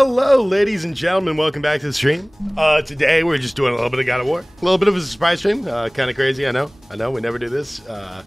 Hello, ladies and gentlemen. Welcome back to the stream. Uh, today we're just doing a little bit of God of War, a little bit of a surprise stream. Uh, kind of crazy, I know. I know we never do this. Uh,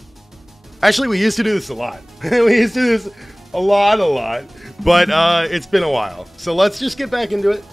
actually, we used to do this a lot. we used to do this a lot, a lot. But uh, it's been a while, so let's just get back into it.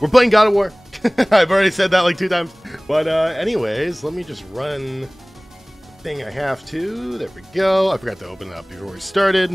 We're playing God of War. I've already said that like two times. But uh, anyways, let me just run thing I have to. There we go. I forgot to open it up before we started.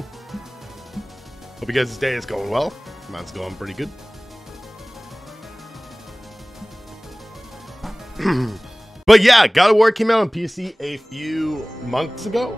Hope you guys' day is going well. Mine's going pretty good. but yeah, God of War came out on PC a few months ago.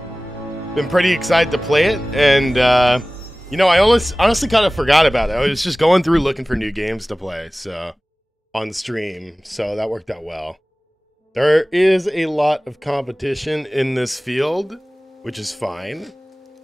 Been pretty excited to play it, and uh, you know, I honestly, honestly kind of forgot about it. I was just going through looking for new games to play, so on stream, so that worked out well. There is a lot of competition in this field, which is fine,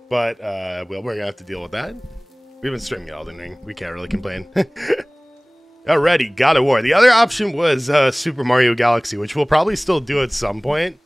but uh, well, we're gonna have to deal with that. We've been streaming Elden Ring. We can't really complain. Already, God of War. The other option was uh, Super Mario Galaxy, which we'll probably still do at some point.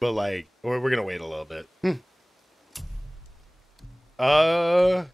But, like, we're, we're going to wait a little bit. Hmm. Uh,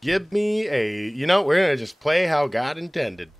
give me a... You know, we're going to just play how God intended.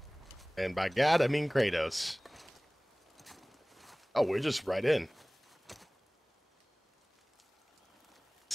And by God, I mean Kratos. Oh, we're just right in.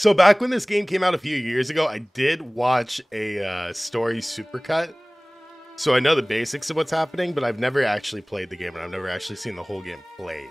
So back when this game came out a few years ago, I did watch a uh, story supercut. So I know the basics of what's happening, but I've never actually played the game and I've never actually seen the whole game played.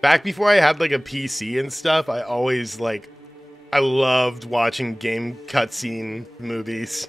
Back before I had like a PC and stuff, I always like I loved watching game cutscene movies.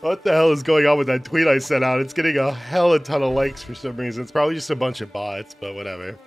what the hell is going on with that tweet I sent out? It's getting a hell of a ton of likes for some reason. It's probably just a bunch of bots, but whatever.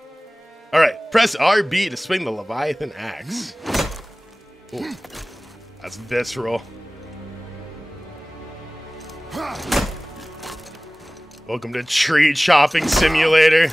All right, press RB to swing the Leviathan axe. Ooh, that's visceral. Welcome to Tree Chopping Simulator.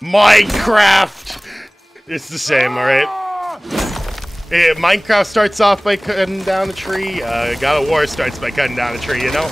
Minecraft! It's the same, alright? Minecraft starts off by cutting down a tree. Uh, God of War starts by cutting down a tree, you know?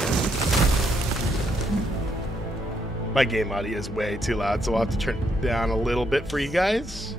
My game audio is way too loud, so I'll have to turn it down a little bit for you guys.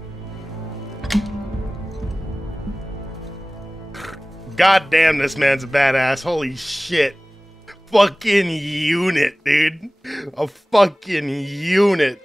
God damn, this man's a badass. Holy shit. Fucking unit, dude. A fucking unit.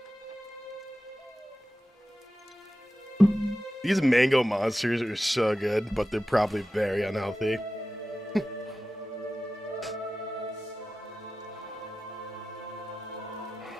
These mango monsters are so good, but they're probably very unhealthy.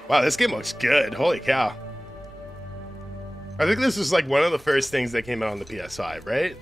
Wow, this game looks good. Holy cow. I think this was like one of the first things that came out on the PS5, right?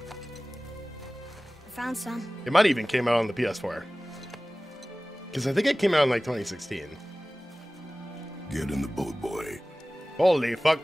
I found some. It might even came out on the PS4. Because I think it came out in like 2016. Get in the boat, boy. Holy fuck.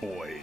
Boy.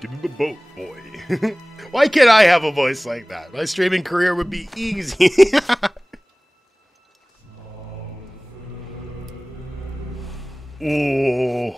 Get in the boat, boy. Why can't I have a voice like that? My streaming career would be easy. Ooh.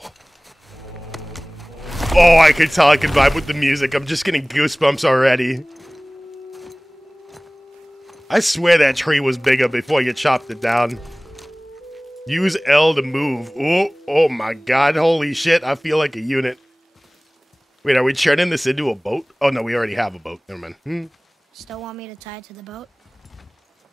Oh, I can tell I can vibe with the music. I'm just getting goosebumps already. I swear that tree was bigger before you chopped it down. Use L to move. Oh, oh my god. Holy shit. I feel like a unit. Wait, are we turning this into a boat? Oh, no, we already have a boat. Never mind. Hmm. Still want me to tie it to the boat?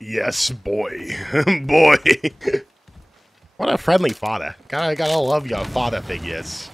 Yes, boy. boy. What a friendly father. Gotta, gotta love your father figures.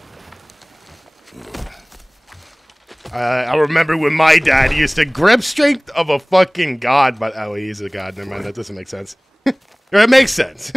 Uh, I remember when my dad used to grip strength of a fucking god, but oh, he's a god. Never mind, that doesn't make sense. it makes sense.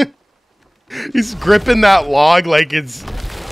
he's gripping that log like it's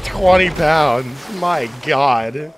20 pounds. My god. All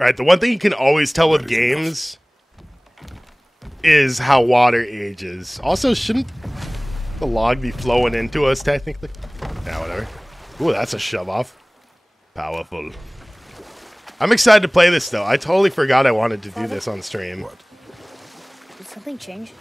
right, the one thing you can always tell with games is how water ages. Also, shouldn't the log be flowing into us, technically? Yeah, whatever. Ooh, that's a shove off. Powerful. I'm excited to play this, though. I totally forgot I wanted to do this on stream. What? Did something change?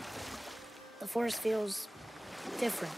The forest feels different.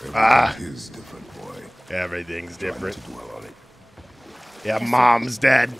Everything Ah. is different, boy. Everything's different. dwell on it. Yeah, mom's dead.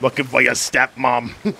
Looking for your stepmom.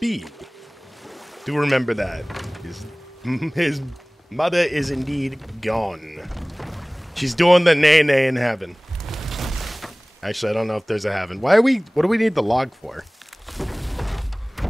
B. Do remember that. His, his mother is indeed gone. She's doing the nay nay in heaven. Actually, I don't know if there's a heaven. Why are we? What do we need the log for?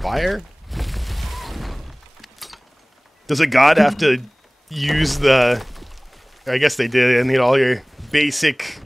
Fire? Does a god have to use the? I guess they did. I need all your basic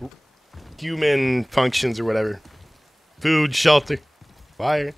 human functions or whatever. Food, shelter, fire.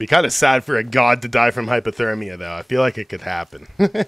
Be kind of sad for a god to die from hypothermia, though. I feel like it could happen.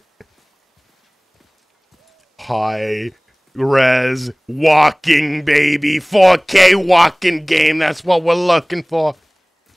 High res walking, baby. 4K walking game. That's what we're looking for.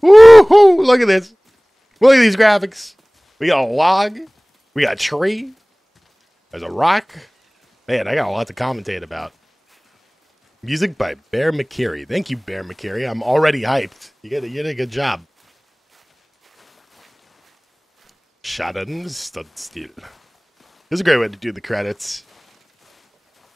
Woohoo! Look at this. Look at these graphics. We got a log. We got a tree. There's a rock. Man, I got a lot to commentate about. Music by Bear McCreary. Thank you, Bear McCreary. I'm already hyped. You did a, you did a good job. Shadow stood still. This is a great way to do the credits.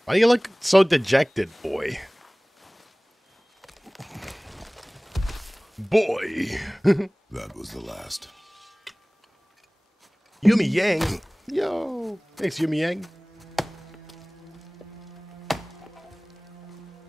Why do you look so dejected, boy? Boy. That was the last. Yumi Yang. Yo. Thanks, Yumi Yang.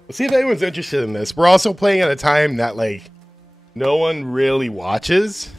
Let's see if anyone's interested in this. We're also playing at a time that, like, no one really watches.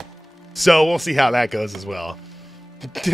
So we'll see how that goes as well.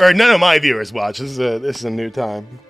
or none of my viewers watch. This is a, this is a new time.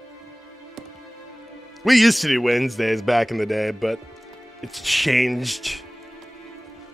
We used to do Wednesdays back in the day, but it's changed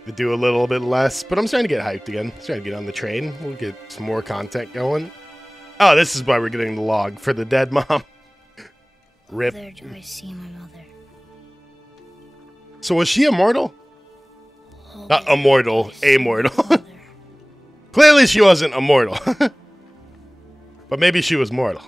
to do a little bit less, but I'm starting to get hyped again. Starting to get on the train. We'll get some more content going. Oh, this is why we're getting the log for the dead mom. Rip. There do I see my mother. So was she immortal? Not immortal, do I see my amortal. Clearly she wasn't immortal. but maybe she was mortal.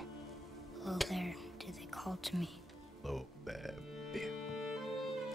Oh, there do they call to me. Oh, baby.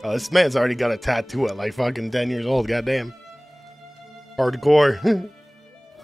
Oh, this man's already got a tattoo at like fucking 10 years old. Goddamn. Hardcore.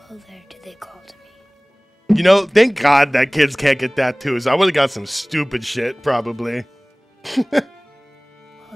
Oh, there do they call to me. you know, thank God that kids can't get tattoos. I would have got some stupid shit, probably.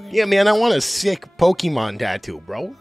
Yeah, man, I want a sick Pokemon tattoo, bro.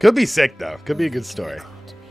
Could be sick, though. Could be a good story. call to me.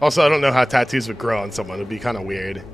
Also, I don't know how tattoos would grow on someone. It'd be kind of weird.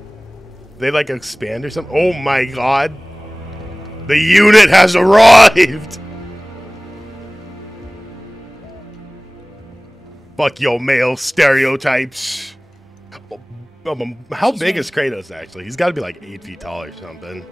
They like expand or something. Oh my god. The unit has arrived. Fuck your male stereotypes. Um, how big is Kratos actually? He's got to be like eight feet tall or something.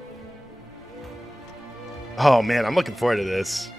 Oh man, I'm looking forward to this.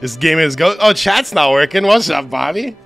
This game is go. Oh, chat's not working. What's up, Bobby?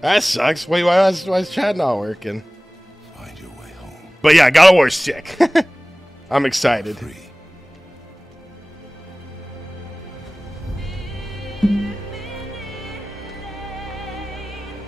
That sucks. Wait, why is, why is chat not working? Find your way home. But yeah, God of War's sick. I'm excited. Free.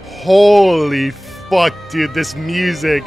Holy fuck, dude, this music.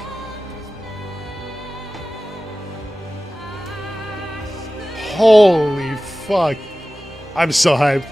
Holy fuck. I'm so hyped.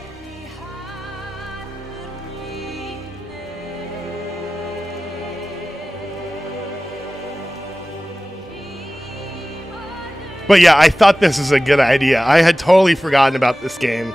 But yeah, I thought this was a good idea. I had totally forgotten about this game.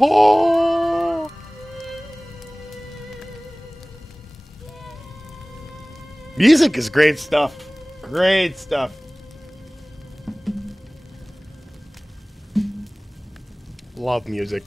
Oh. Music is great stuff. Great stuff. Love music.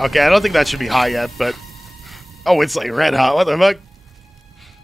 Okay, I don't think that should be high yet, but oh, it's like red hot. What the fuck?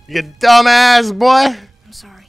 You dumbass boy. I'm sorry.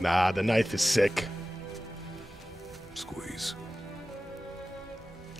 Nah, the knife is sick.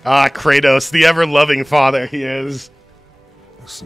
Ah, Kratos, the ever-loving father he is.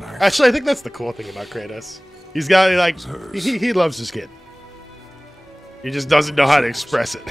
A. Actually, I think that's the cool thing about Kratos. He's got like he, he loves his kid. He just doesn't know how to express it.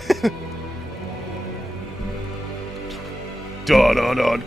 dun, dun, dun.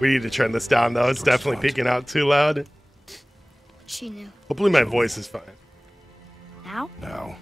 we need to turn this down though. It's definitely fight. peeking out too loud. She knew. Hopefully my voice is fine. Now? Now.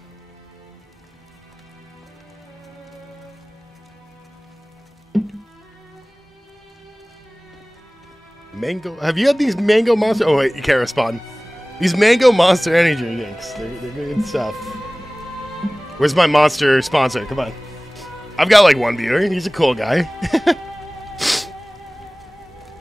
Mango. Have you had these mango monster? Oh wait, you can't respond. These mango monster energy drinks. They're, they're good stuff. Where's my monster sponsor? Come on. I've got like one viewer. He's a cool guy.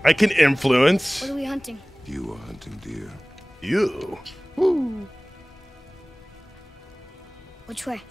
I can influence What are we hunting? You are hunting deer. you. Which way?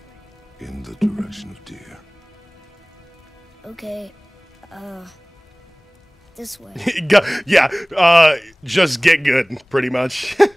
In the direction of deer. Okay. Uh. This way. Yeah, uh, just get good, pretty much. ah,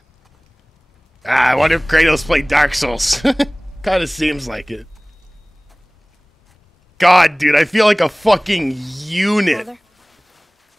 I wonder if Kratos played Dark Souls. kind of seems like it. God, dude, I feel like a fucking unit.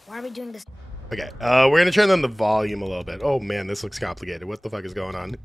Why are we doing this? Okay, uh, we're gonna turn down the volume a little bit. Oh man, this looks complicated. What the fuck is going on?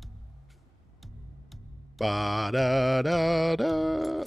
Ba-da-da-da.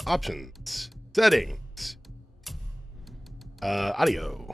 Options. Settings. Uh, audio.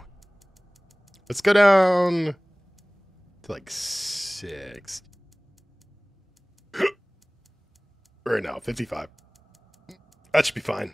Let's go down to like six. right now, 55. That should be fine.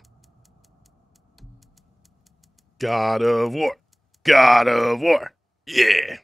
God of War. God of War. Yeah.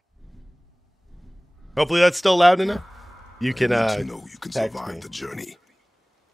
Hopefully that's still loud enough. You can Need uh to know you can text survive me. the journey.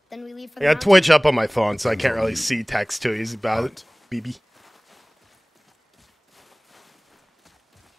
Then we leave for I got? Twitch up on my phone, so I can't really see text to you about it. BB.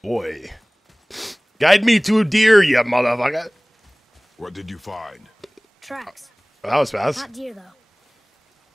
Boy. Guide me to a deer, you motherfucker. What did you find? Tracks. Well, that was fast. Not deer, though.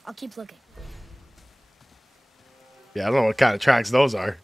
I'll keep looking. Yeah, I don't know what kind of tracks those are.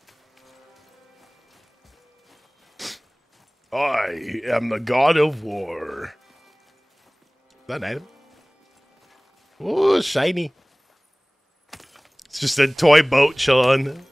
I am the god of war. Is that an item? Oh, shiny. It's just a toy boat chilling.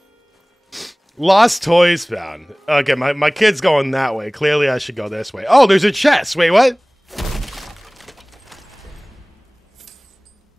Lost toys found. Okay, my, my kid's going that way. Clearly, I should go this way. Oh, there's a chest. Wait, what?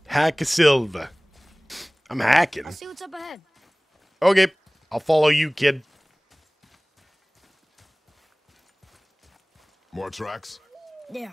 Hack a silver. I'm hacking. I'll see what's up ahead. Okay, I'll follow you, kid. More tracks? Yeah.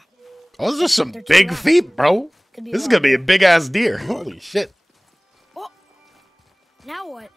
Oh, those are some They're big feet, bro. Could be This is gonna be a big ass deer. Holy shit. Oh. Now what?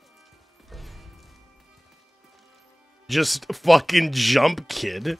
Just fucking jump, kid.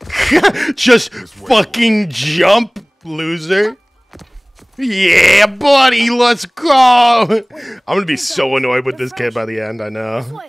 Just fucking jump, loser. Yeah, buddy, let's go. I'm gonna be so annoyed with this kid by the end, I know.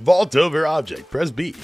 Vault over object, press B.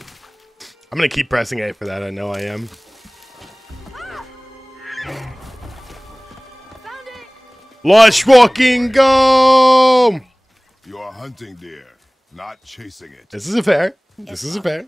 I'm gonna keep pressing A for that, I know I am. Let's fucking go! You are hunting deer, not chasing it. This is a fair. This is a fair.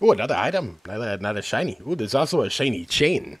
Oh, another item. Another, another shiny. Oh, there's also a shiny chain.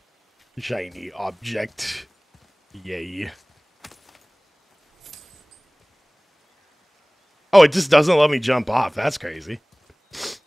Shiny object. Yay. Oh, it just doesn't let me jump off. That's crazy. This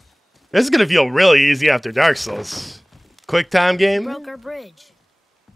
is gonna feel really easy after Dark Souls. Quick time game. Broke our bridge.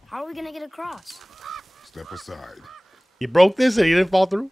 How are we gonna get across? Step aside. You broke this and he didn't fall through?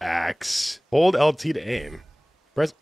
Axe. Hold LT to aim. Press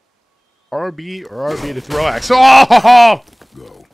RB or RB to throw axe. Oh! Go.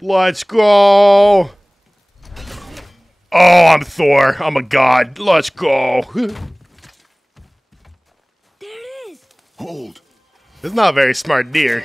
Let's go! Oh, I'm Thor. I'm a god. Let's go. There it is. Hold. It's not a very smart deer.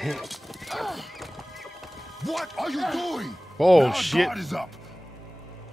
What are you doing? Oh, Our shit. guard is up.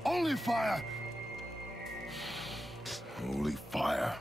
Only fire. Only fire.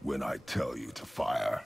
When I tell you to fire.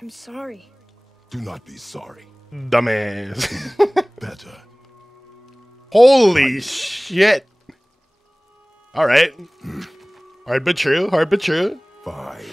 I'm sorry. Do not be sorry. Dumbass. Better. Holy shit. Alright. Hard but true. Hard but true. Find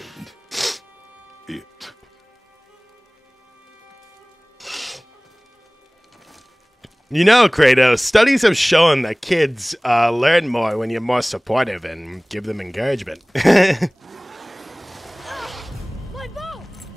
You know, Kratos, studies have shown that kids uh, learn more when you're more supportive and give them encouragement.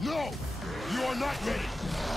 No! You are not ready!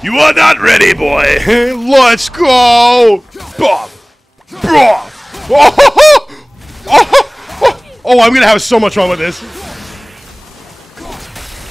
you are not ready, boy! Let's go! Bob! Bob! Oh, oh, oh, I'm gonna have so much fun with this.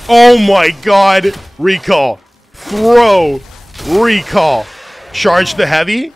Oh my god! Recall. Throw. Recall. Charge the heavy.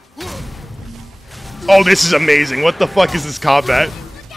Oh, this is amazing. What the fuck is this combat?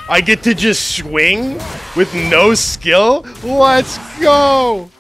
I get to just swing with no skill? Let's go!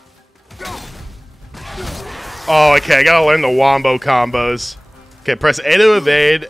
Oh, okay, I gotta learn the wombo combos. Okay, press A to evade.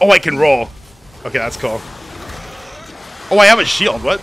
Oh, I can roll. Okay, that's cool. Oh, I have a shield. What?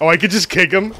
Oh, I could just kick him.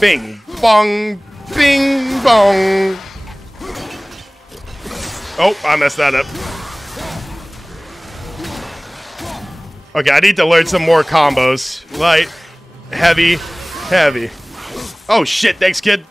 Bing, bong, bing, bong. Oh, I messed that up. Okay, I need to learn some more combos. Light, heavy, heavy. Oh shit, thanks kid.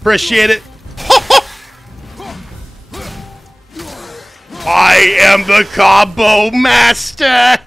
Appreciate it. I am the combo master.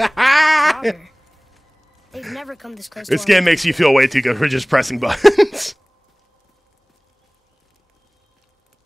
They've never come this close this game makes you feel way too good for just pressing buttons.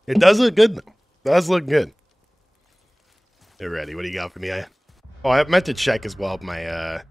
it does look good though. Does look good. They're ready. What do you got for me? I Oh, I meant to check as well if my uh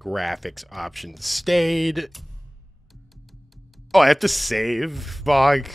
graphics options stayed. Oh, I have to save. Fuck.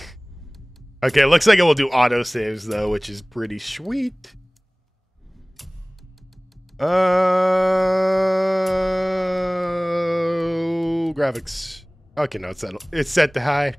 Okay, it looks like it will do auto saves though, which is pretty sweet. Uh, graphics. Okay, no, it's set. It's set to high.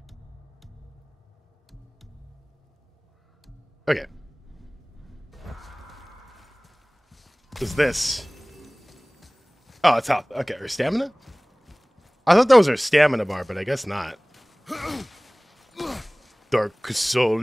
Okay. What's this? Oh, it's health. Okay, her stamina? I thought that was her stamina bar, but I guess not. Dark Soul.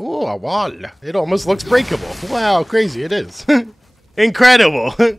Ooh, a wall. It almost looks breakable. Wow, crazy it is. Incredible.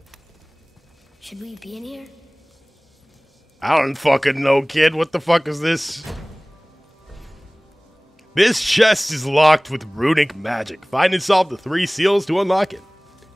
Should we be in here? I don't fucking know, kid. What the fuck is this? This chest is locked with runic magic. Find and solve the three seals to unlock it.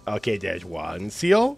Okay, there's one seal.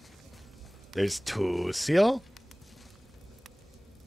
There's two seal.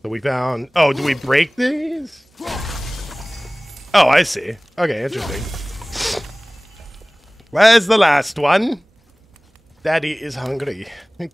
So we found... Oh, do we break these? Oh, I see. Okay, interesting. Where's the last one? Daddy is hungry.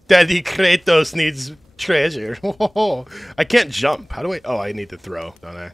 Daddy Kratos needs treasure. I can't jump. How do I? Oh, I need to throw, don't I?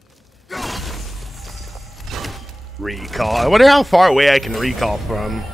Recall. I wonder how far away I can recall from.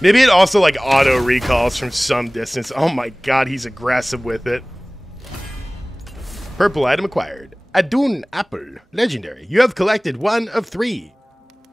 Maybe it also like auto recalls from some distance. Oh my god, he's aggressive with it. Purple item acquired. Adun apple. Legendary. You have collected one of three.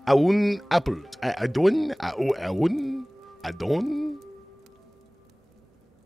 Aun apple. A- Adun? Au- don't. I don't.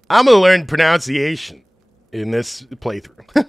I'm gonna learn pronunciation in this playthrough.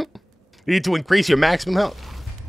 you need to increase your maximum health.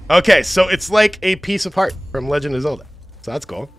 Okay, so it's like a piece of heart from Legend of Zelda. So that's cool.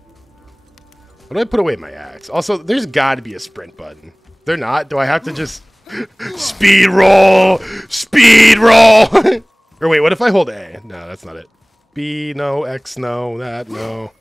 What do I put away my axe? Also, there's got to be a sprint button. They're not. Do I have to just speed roll? Speed roll. or wait, what if I hold A? No, that's not it. B no, X no, that no.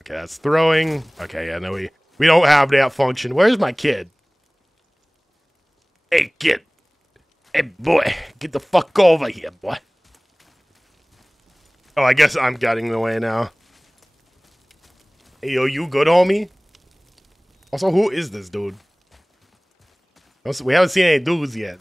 Okay, that's throwing. Okay, yeah, no, we we don't have that function. Where's my kid? Hey, kid. Hey, boy, get the fuck over here, boy. Oh, I guess I'm getting the way now. Hey, yo, you good, homie? Also, who is this dude? We haven't seen any dudes yet.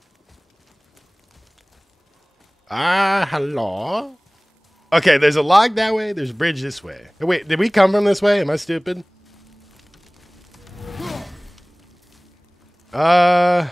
Ah, hello. Okay, there's a log that way. There's a bridge this way. Wait, did we come from this way? Am I stupid? Uh.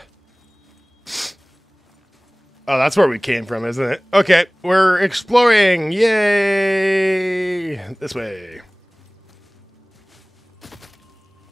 Oh, that's where we came from, isn't it? Okay, we're exploring. Yay! This way.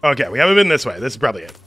Okay, we haven't been this way. This is probably it.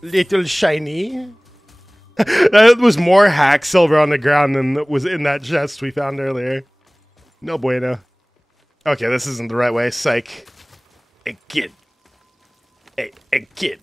Little shiny. that was more hack silver on the ground than was in that chest we found earlier. No bueno. Okay, this isn't the right way. Psych. Hey, kid. Hey, hey, kid.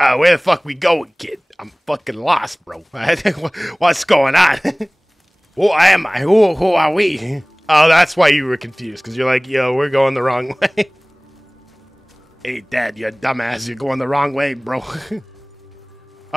Uh, where the fuck we going, kid? I'm fucking lost, bro. What's going on? who am I? Who, who are we? Oh, that's why you were confused, because you're like, yo, we're going the wrong way. hey, Dad, you dumbass. You're going the wrong way, bro.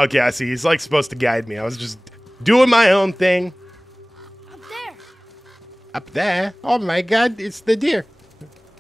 Okay, I see. He's like supposed to guide me. I was just doing my own thing. Up there. Up there. Oh my god, it's the deer.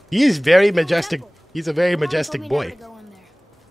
He is very majestic. He's a very Mom majestic boy. never to go in there.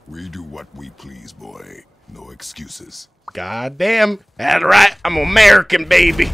We do what we please, boy. No excuses. God damn. That's right. I'm American, baby.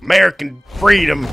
American freedom.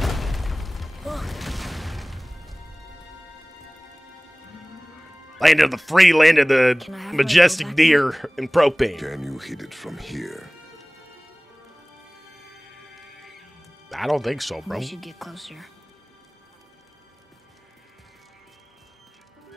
Land of the free, land of the Can I have my majestic deer and propane. Can you hit it from here? I don't think so, bro. We should get closer.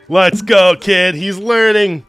Let's go, kid. He's learning.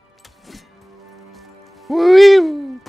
Woo!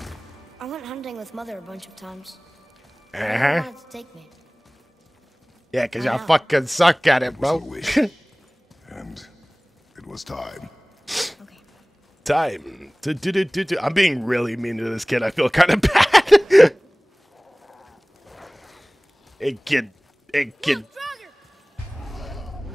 I went hunting with mother a bunch of times. Uh She huh. wanted to take me. Yeah, because I y'all fucking suck at it, Was a bro. wish. and it was time. Okay. Time. do do do do. I'm being really mean to this kid. I feel kind of bad. hey, kid. Hey, kid.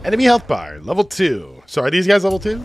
Enemy health bar, level two. So are these guys level two?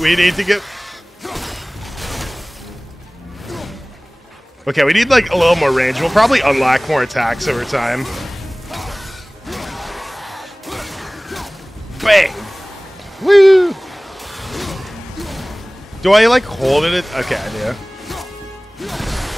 We need to get. Okay, we need like a little more range. We'll probably unlock more attacks over time. Bang! Woo! Do I like hold it? Okay, I do.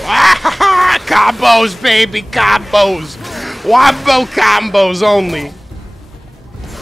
Ah, combos, baby, combos. Wombo combos only.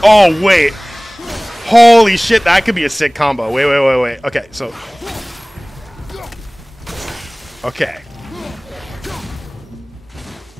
Oh, wait. Holy shit, that could be a sick combo. Wait, wait, wait, wait. Okay, so. Okay.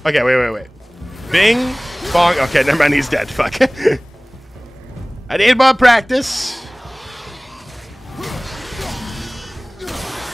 Okay, wait, wait, wait. Bing, bong. Okay, never mind, he's dead. Fuck. I need more practice.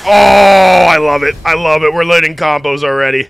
Oh, I love it. I love it. We're learning combos already.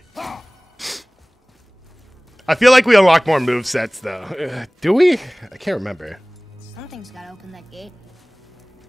I feel like we unlock more move sets though. Uh, do we? I can't remember. Something's gotta open that gate.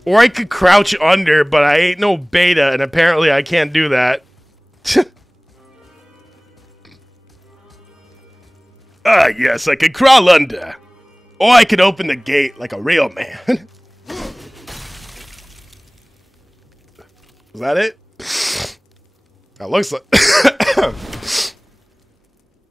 Or I could crouch under, but I ain't no beta, and apparently I can't do that. Ah, yes, I could crawl under. Or I could open the gate like a real man. Is that it? That looks like.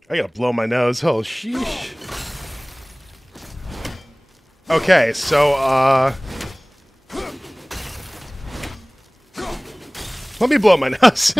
I gotta blow my nose. Oh, sheesh. Okay, so, uh. Let me blow my nose.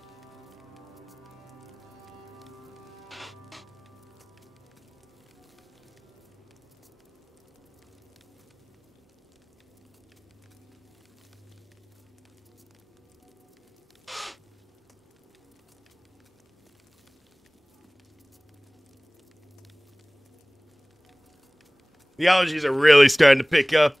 The allergies are really starting to pick up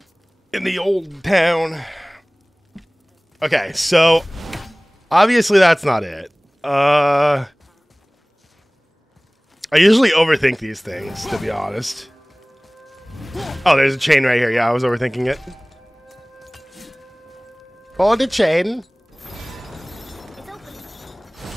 in the old town. Okay, so obviously that's not it. Uh I usually overthink these things, to be honest. Oh, there's a chain right here. Yeah, I was overthinking it. Pull the chain.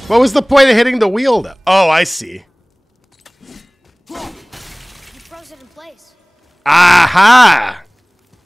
What was the point of hitting the wheel? Though? Oh, I see. Aha!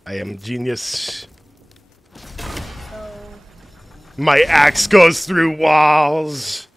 I am genius. So My axe goes through walls.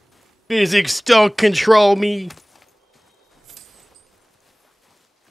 Physics don't control me.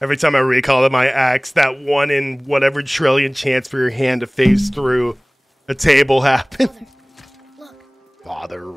Every time I recall my axe, that one in whatever trillion chance for your hand to phase through a table happened. look. Father.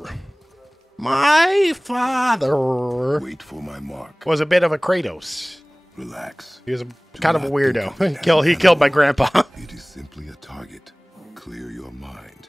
My father Wait for my mark. was a bit of a Kratos. Relax. He was a, kind of a not think of it weirdo. as Kill, he killed my grandpa. It is simply a target. Clear your mind.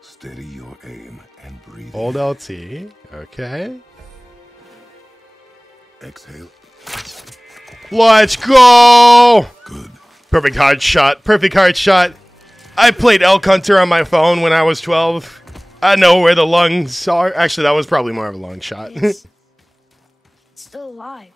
Steady your aim and breathe. Hold. LT. Okay. Exhale. Let's go! Good. Perfect hard shot. Perfect hard shot. I played Elk Hunter on my phone when I was 12. I know where the lungs are. Actually, that was probably more of a long shot. It's, it's still alive.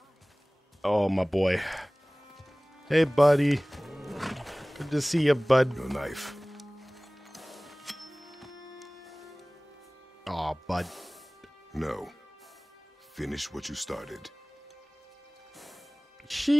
Oh, my boy. Hey, buddy. Good to see you, bud. Your knife. Aw, bud. No. Finish what you started. Sheesh.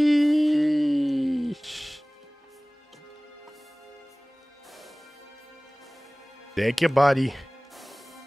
Thank you, buddy.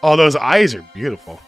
Oh, those eyes are beautiful.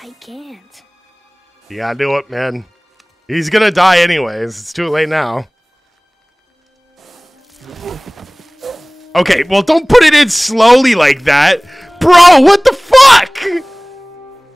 I can't. Yeah, do it, man. He's gonna die anyways. It's too late now. Okay, well, don't put it in slowly like that. Bro, what the fuck?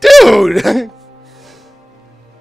Dude!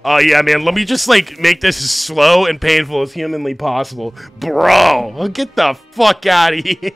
Oh, yeah, man. Let me just, like, make this as slow and painful as humanly possible. Bro, get the fuck out of here.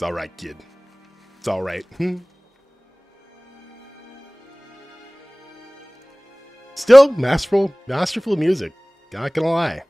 It's alright, kid. It's alright. Hmm. Still, masterful, masterful music. Not gonna lie.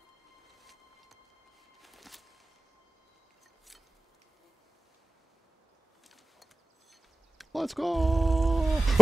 Let's go.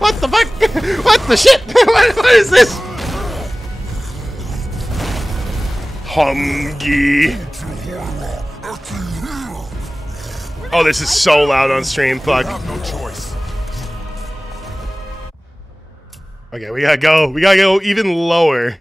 what the fuck? What the shit? what, what is this? Humgy. Oh, this is so loud on stream. Fuck. No choice. Okay, we gotta go. We gotta go even lower.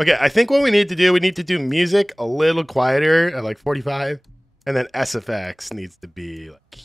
Okay, I think what we need to do, we need to do music a little quieter at like 45. And then SFX needs to be like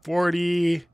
40.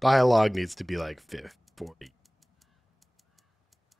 Dialogue needs to be like 50, 40.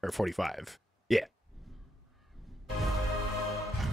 Or 45. Yeah.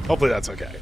Hopefully that's okay.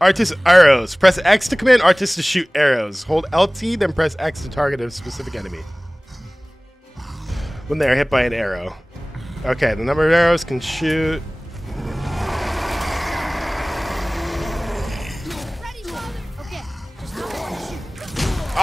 Atreus arrows. Press X to command Atreus to shoot arrows. Hold LT, then press X to target a specific enemy. When they are hit by an arrow. Okay, the number of arrows can shoot.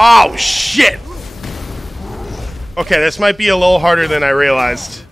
Oh, shit! Okay, this might be a little harder than I realized.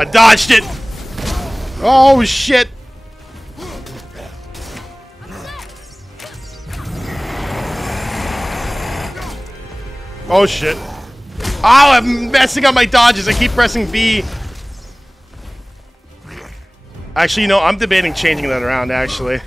I dodged it! Oh, shit! Oh, shit. Oh, I'm messing up my dodges. I keep pressing B. Actually, you know, I'm debating changing that around, actually.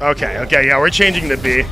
Okay, okay, yeah, we're changing to B.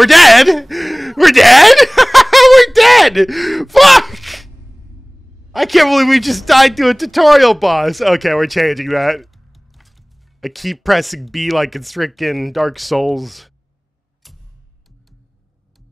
We're dead! We're dead! we're dead! Fuck! I can't believe we just died to a tutorial boss. Okay, we're changing that. I keep pressing B like it's freaking Dark Souls.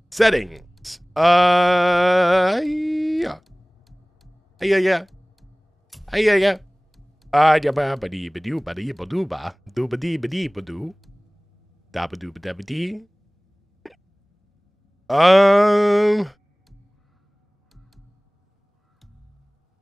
Settings. Uh, yeah. Yeah, yeah. Yeah, yeah. Ah, yeah, ba ba dee ba doo ba dee ba doo ba doo ba dee ba dee ba doo da ba doo ba da ba dee. Um,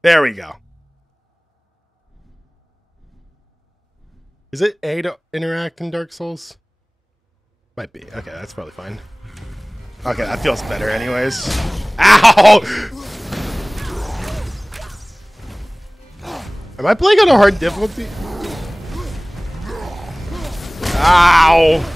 there we go. Is it A to interact in Dark Souls? Might be. Okay, that's probably fine. Okay, that feels better anyways. Ow! Am I playing on a hard difficulty? Ow!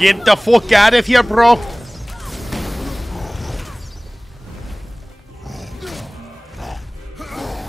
Get the fuck out of here, bro!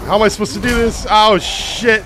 How am I supposed to do this? Oh, shit!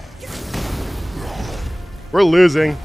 We're losing.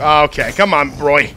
Okay, come on, Roy.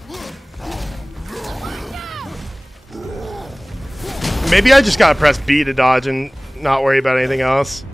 Maybe I just gotta press B to dodge and not worry about anything else.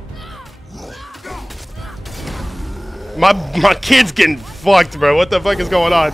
My my kid's getting fucked, bro. What the fuck is going on?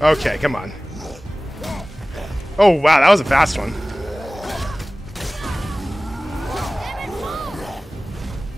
Okay, come on. Oh wow, that was a fast one.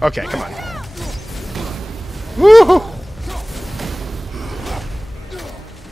Okay, come on. Woo!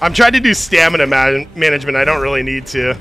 I'm trying to do stamina man management. I don't really need to.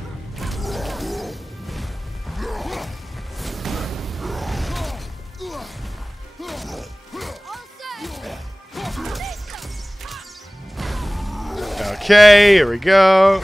Okay, here we go.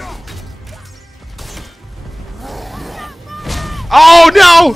Oh no!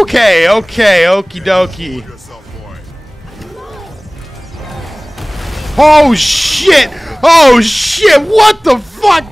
Okay, okay, okie dokie. Oh shit! Oh shit! What the fuck?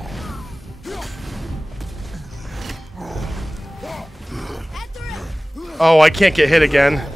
Oh, I can't get hit again.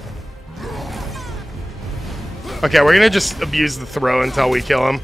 Okay, we're gonna just abuse the throw until we kill him.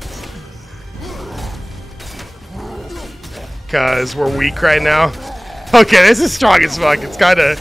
Cause we're weak right now. Okay, this is strong as fuck. It's kinda...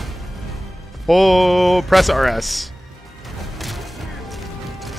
Oh, press RS.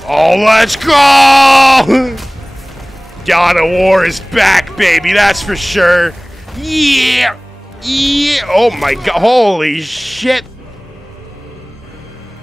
Oh, let's go! God of War is back, baby. That's for sure. Yeah! Yeah! Oh my god. Holy shit.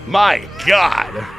My god.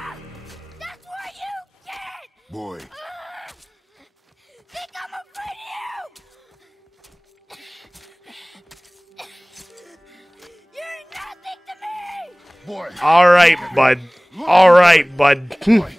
Boy, All right, bud. All right, bud. boy.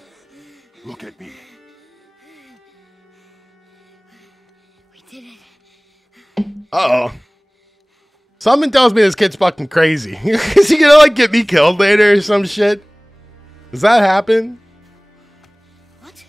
Look at me. We did it. Uh-oh. Something tells me this kid's fucking crazy. Is he gonna, like, get me killed later or some shit? Does that happen? What?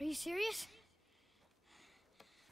Are you serious?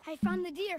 I found the deer.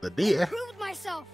The deer. I Proved myself.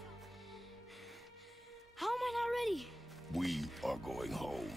How am I not ready? We are going home.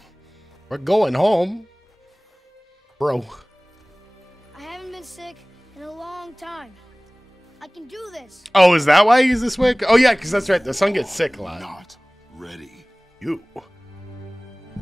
We're going home. Bro. I haven't been sick in a long time. I can do this. Oh, is that why he's this way? Oh, yeah, because that's right. The son gets sick a lot. Not ready. You.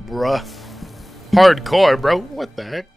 Bruh. Hardcore, bro. What the heck?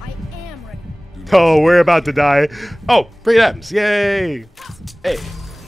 I am ready. Oh, we're about to die. Oh, free items. Yay. Hey,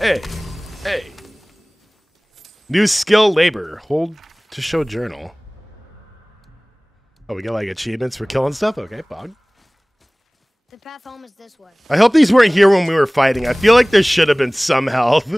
hey, hey. New skill labor. Hold to show journal. Oh, we get like achievements for killing stuff? Okay, Bog. The path home is this way. I hope these weren't here when we were fighting. I feel like there should have been some health.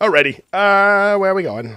Alrighty. Uh, where are we going?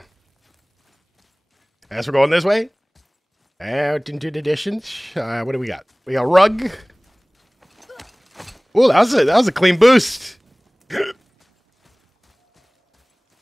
As we're going this way. Out into the distance. Uh, what do we got? We got rug. Oh, that was a that was a clean boost.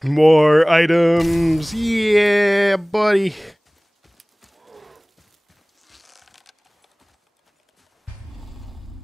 More items. Yeah, buddy.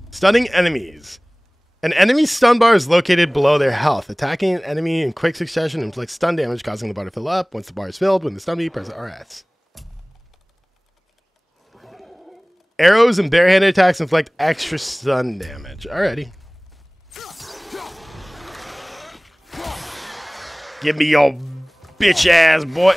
Stunning enemies. An enemy's stun bar is located below their health. Attacking an enemy in quick succession inflicts stun damage, causing the bar to fill up. Once the bar is filled, when the stun bee, press RS. Arrows and barehanded attacks inflict extra stun damage. Alrighty. Give me your bitch ass, boy.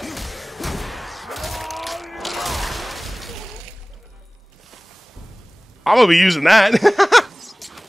I'm gonna be using that.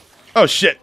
oh shit.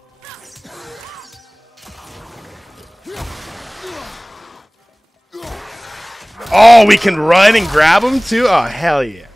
Oh, we can run and grab him too? Oh, hell yeah.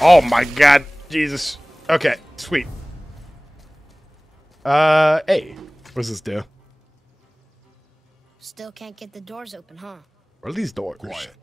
Oh my god. Jesus. Okay, sweet. Uh, hey. What does this do? Still can't get the doors open, huh? What are these doors? Quiet.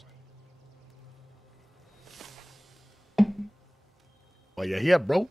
Oh, yeah, yeah, bro.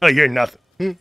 Oh, you're nothing. Hmm.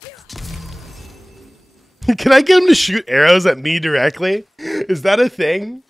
Can I get him to shoot arrows at me directly? Is that a thing?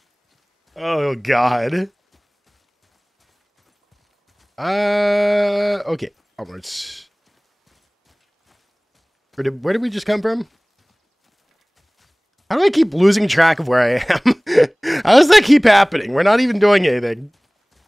Oh, God. Uh, okay. Onwards. Where did, where did we just come from? How do I keep losing track of where I am? How does that keep happening? We're not even doing anything.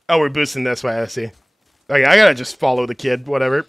Oh, we're boosting this way, I see. Okay, I gotta just follow the kid, whatever.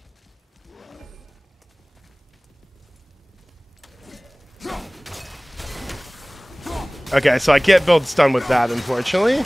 Okay, so I can't build stun with that, unfortunately.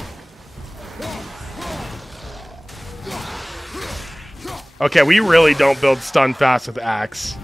Okay, we really don't build stun fast with axe.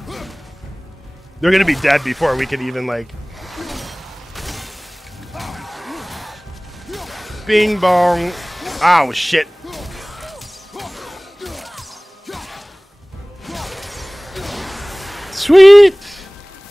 They're gonna be dead before we can even, like... Bing bong. Oh, shit. Sweet!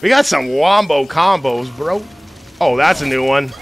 We got some wombo combos, bro. Oh, that's a new one.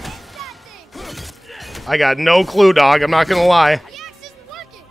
I got no clue, dog. I'm not lie. Axe isn't working.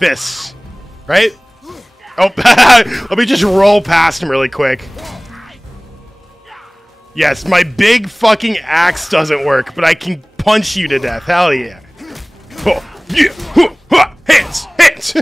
This. Right? Oh, let me just roll past him really quick. Yes, my big fucking axe doesn't work, but I can punch you to death. Hell yeah. Oh, yeah. Huh, huh. Hands, hands.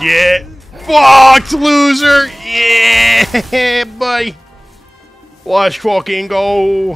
Get fucked, loser. Yeah, buddy. Watch fucking go.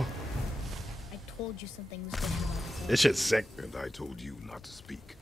I told you something was going on. This shit's sick. And I told you not to speak.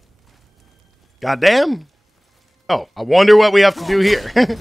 Goddamn. Oh, I wonder what we have to do here.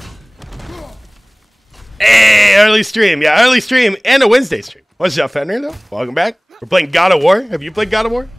hey, early stream. Yeah, early stream and a Wednesday stream. What's up, Fenrir, though? Welcome back. We're playing God of War. Have you played God of War?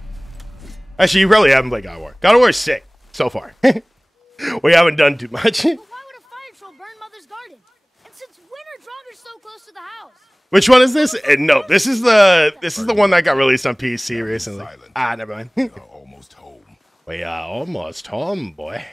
Actually, you really haven't played God of War. God of War is sick so far. we haven't done too much. But why would a fire troll burn Mother's garden? And since when are Draugrs so close to the house? Which one is this? And no, this is the this is the one that got released on PC recently. Ah, never mind. Almost home. we are almost home, boy.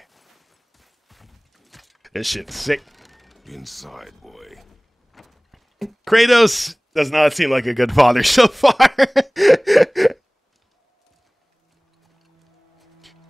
This shit's sick. Inside, boy. Kratos does not seem like a good father so far.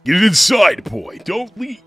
Get inside, boy. Don't leave.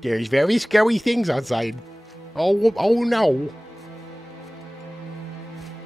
There's very scary things outside. Oh, oh no.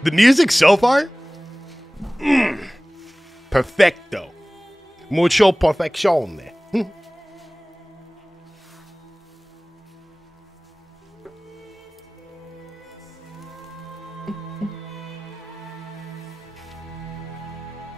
The music so far? Mm. Perfecto. Mucho perfeccione.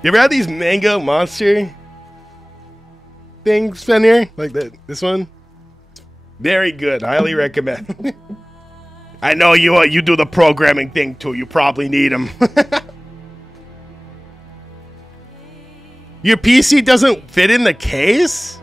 You ever had these mango monster things, Fenrir? Like that this one? Very good. Highly recommend. I know you uh, you do the programming thing too. You probably need them. Your PC doesn't fit in the case?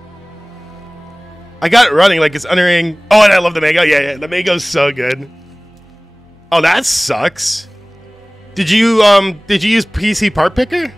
I got it running like it's entering. Oh, and I love the mango. Yeah, yeah, the mango's so good. Oh, that sucks. Did you um did you use PC part picker?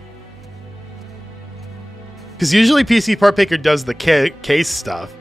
Because usually PC Part Picker does the ca- case stuff.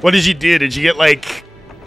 What did you do? Did you get like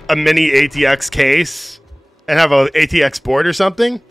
a mini ATX case and have a ATX board or something?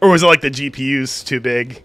Or was it like the GPU's too big?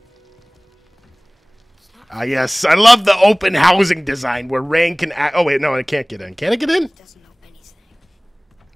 Ah, yes. I love the open housing design where rain can. Oh wait, no, it can't get in. Can it get in? Anything.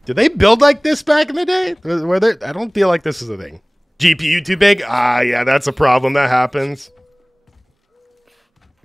Did they build like this back in the day? Were there? I don't feel like this is a thing. GPU too big? Ah, yeah, that's a problem. That happens.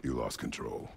You lost control.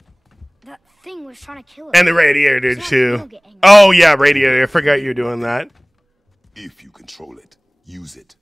That thing was trying to kill us. And the radiator So too. don't get angry. Oh yeah, radiator. I forgot you're doing that. If you control it, use it.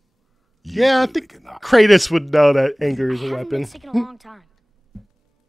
Use Yeah, I think Lickenock. Kratos would know that anger is a haven't been weapon. sick in a long time.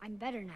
I'm better now.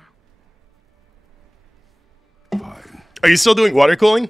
Fine. Are you still doing water cooling?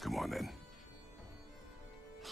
Come on then.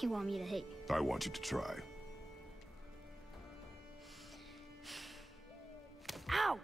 You want me to hit you? I want you to try. Ow!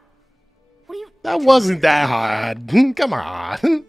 What are you? That wasn't that hard. Come on.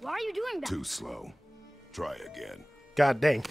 Why are you doing that? Too slow. Try again. God dang.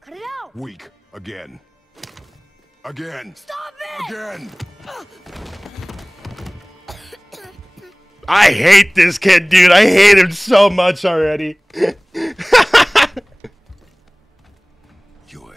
Cut it out! Weak. Again. Again. Stop it! Again. I hate this kid, dude. I hate him so much already. Your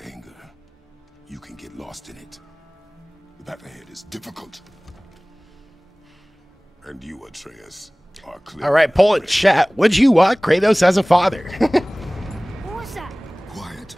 anger. You can get lost in it. The path ahead is difficult. And you, Atreus, are clear. All right, pull it, chat. Would you want Kratos as a father? What was that? Quiet.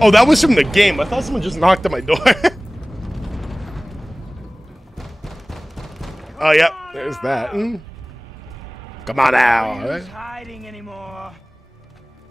oh, that was from the game. I thought someone just knocked on my door. oh, yep. There's that. Mm. Come on out. Who's hiding anymore?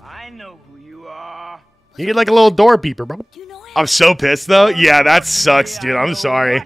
I know who you are. You get like a little door peeper, bro. You know? I'm so pissed though. Yeah, that sucks, dude. I'm sorry.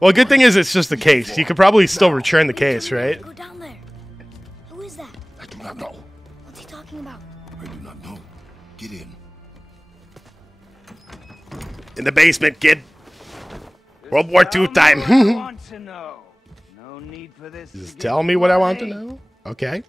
What you. Well, good thing is it's just the case. You could probably still return the case, right? Go down there. Who is that? I do not know. What's he talking about? I do not know. Get in. In the basement, kid. World War II Tell I time. want to know. No need for this. Just tell me what I want to know. Okay.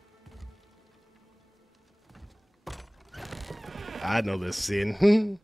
I know this scene.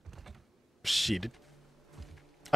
Shit.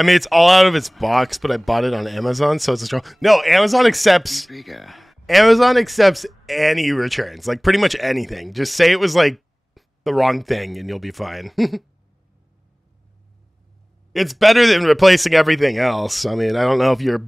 I mean, it's all out of its box, but I bought it on Amazon, so it's a strong. No, Amazon accepts. Amazon accepts any returns, like pretty much anything. Just say it was like the wrong thing, and you'll be fine. it's better than replacing everything else. I mean, I don't know if you're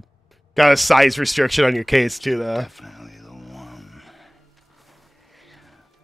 got a size restriction on your case too, though. Definitely the one.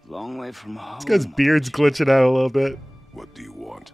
Long way from home. This guy's beard's glitching out a little bit. What do you want?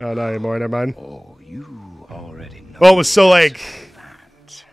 Oh, not anymore. Never mind. Oh, you already know. Well, it was so like. that.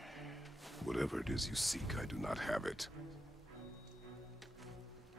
Whatever it is you seek, I do not have it.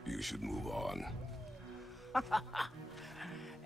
You should move on.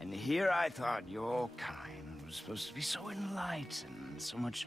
And here I thought your kind was supposed to be so enlightened, so much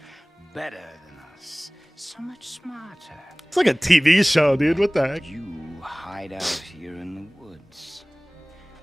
better than us, so much smarter. It's like a TV show, dude. What the heck? You hide out here in the woods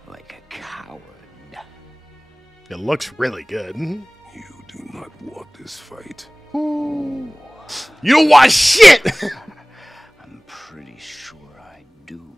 like a coward. It looks really good. You You do not want this fight. You don't want shit! I'm pretty sure I do.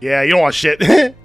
yeah, you don't want shit.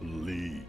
Leave.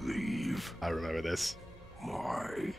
Leave I remember this. my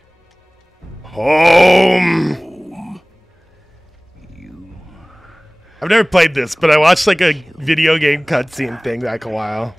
Home! home. You I've never played this, but I watched like a video game cutscene thing back a while.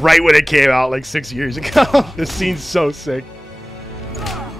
Right when it came out, like six years ago. this scene's so sick. I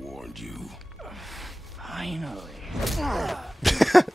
warned you. finally.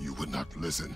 You would not listen.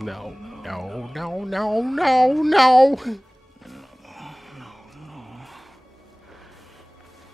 No, no, no, no, no, no.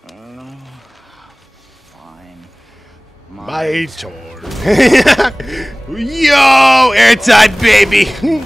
Fine. My turn. Yo, airtime, baby.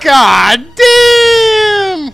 God damn.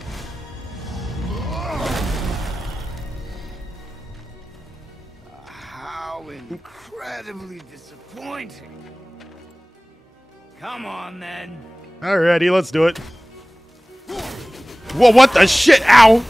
How incredibly disappointing. Come on then. Alrighty, let's do it. Whoa, what the shit? Ow.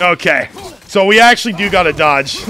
Okay, so we actually do gotta dodge.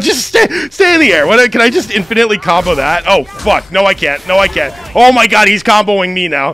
just stay, stay in the air. What? Can I just infinitely combo that? Oh fuck! No, I can't. No, I can't. Oh my god, he's comboing me now.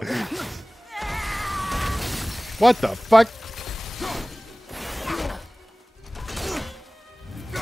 What the fuck?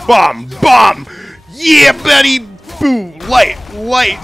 Bomb, bomb. Yeah, buddy. Boo, light, light.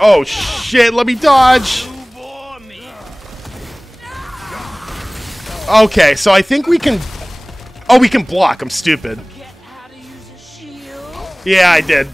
Oh shit! Let me dodge. Okay, so I think we can. Oh, we can block. I'm stupid. Yeah, I did.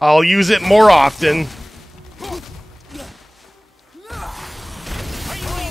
I'll use it more often.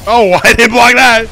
Oh, I didn't block that.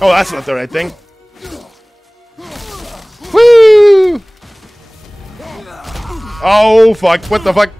Oh, that's not the right thing. Woo! Oh, fuck. What the fuck?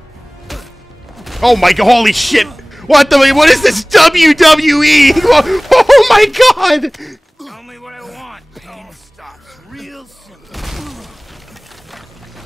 Oh my god, holy shit! What the what is this WWE? Oh my god! Tell me what I want. Pain stops real simple.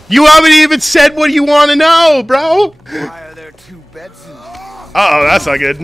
You haven't even said what you want to know, bro! Why are there two beds in Uh oh, that's not good.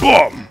Boom!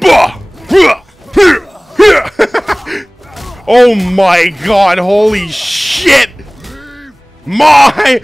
Oh my god, holy shit! My!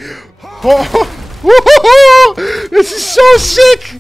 Oh, this is so sick!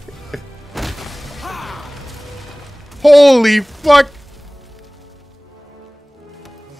Holy fuck!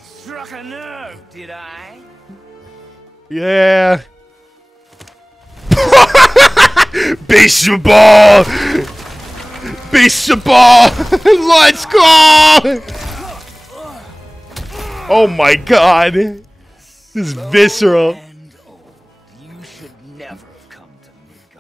Struck a nerve, did I? Yeah. Baseball! Baseball! Let's go! Oh my god. This is visceral.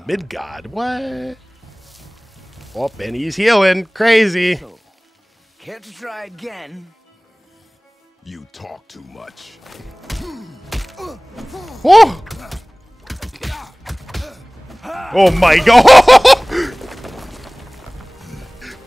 Midgod, what? Oh, and he's healing. Crazy. So, care to try again? You talk too much. Oh! Oh my god!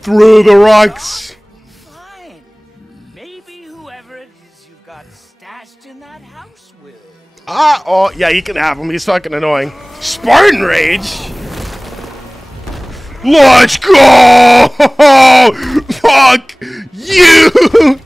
Through the rocks. Ah, oh, yeah, you can have him. He's fucking annoying. Spartan Rage? Let's go! Fuck you!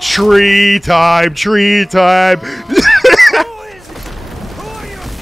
Tree time, tree time.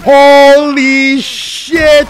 Holy shit!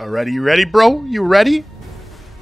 Out. You ready, bro? You ready?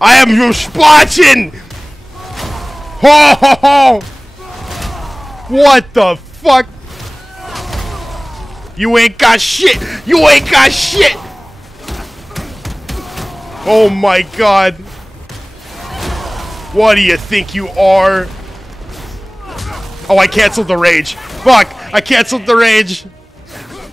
I am your watching! What the fuck? You ain't got shit! You ain't got shit! Oh my god. What do you think you are? Oh, I canceled the rage. Fuck! I canceled the rage.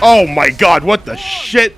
Oh my god, what the shit?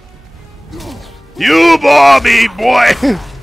You me, boy!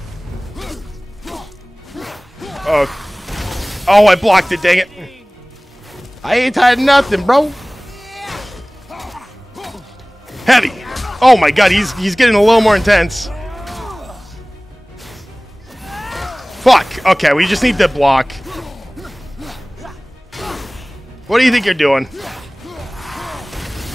oh. oh, I blocked it, dang it. I ain't had nothing, bro. Heavy. Oh my god, he's he's getting a little more intense. Fuck. Okay, we just need to block. What do you think you're doing?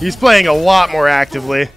He's playing a lot more actively.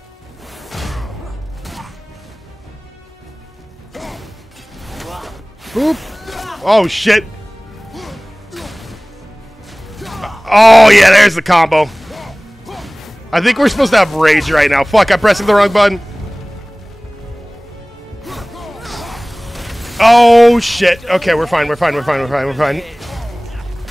Boop. Oh, shit. Oh, yeah, there's the combo. I think we're supposed to have rage right now. Fuck, I'm pressing the wrong button. Oh, shit. Okay, we're fine, we're fine, we're fine, we're fine, we're fine.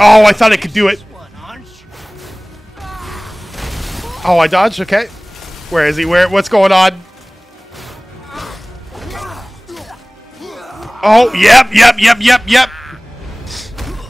Oh, I thought I could do it. Oh, I dodged? Okay. Where is he? Where? What's going on? Oh, yep, yep, yep, yep, yep.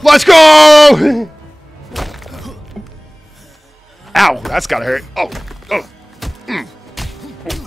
Let's go! Ow, that's gotta hurt. Oh, oh. Mm.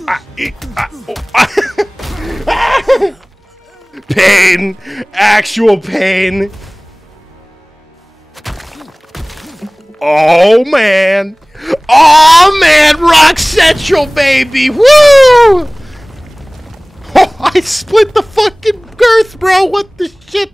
ah, eh, ah, oh, ah. pain! Actual pain! Oh, man! Oh, man! Rock Central, baby! Woo! Oh, I split the fucking girth, bro! What the shit?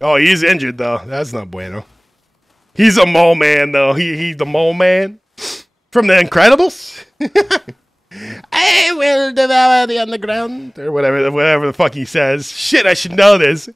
Oh, he's injured though. That's not bueno. He's a mole man though. He he's the mole man from the Incredibles. I will devour the underground or whatever whatever the fuck he says. Shit, I should know this.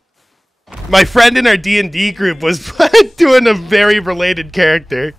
My friend in our D and D group was doing a very related character.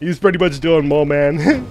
He's pretty much doing more, man.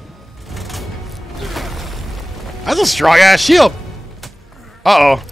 That's a strong ass shield. Uh oh.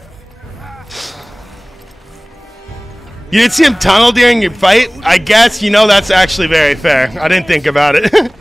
You didn't see him tunnel during your fight? I guess, you know, that's actually very fair. I didn't think about it.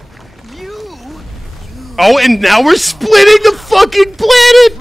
oh, and now we're splitting the fucking planet!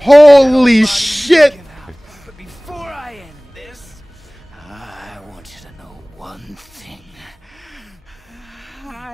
Holy shit!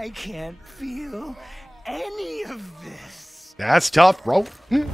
I can't feel any of this. That's tough, bro. Hmm?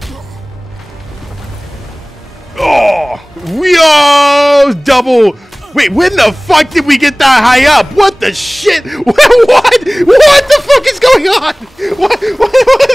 Oh, we are double. Wait, when the fuck did we get that high up? What the shit? What? What, what the fuck is going on? What? what,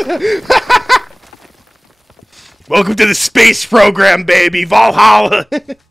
what? Welcome to the space program, baby. Valhalla.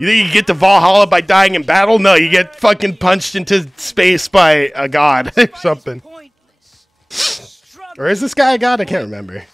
you think you get to Valhalla by dying in battle? No, you get fucking punched into space by a god or something. Or is this guy a god? I can't remember.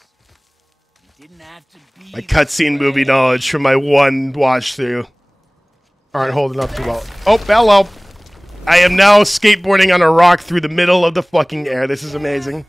My cutscene movie knowledge from my one watch through aren't holding up too well. Oh, hello. I am now skateboarding on a rock through the middle of the fucking air. This is amazing.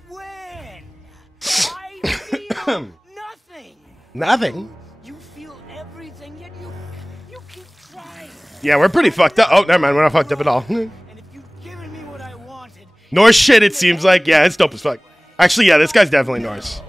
nothing. Nothing? Yeah, we're pretty fucked up. Oh, never mind. We're not fucked up at all. and if you'd given me what I wanted... Norse shit, it seems like. Yeah, it's dope as fuck. Actually, yeah, this guy's definitely Norse.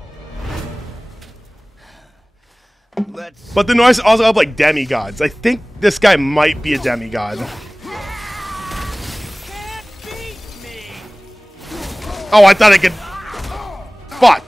But the Norse also have like demigods. I think this guy might be a demigod. Oh, I thought I could. Fuck.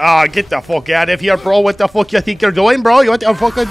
Ah, get the fuck out of here, bro. What the fuck you think you're doing, bro? You want to fucking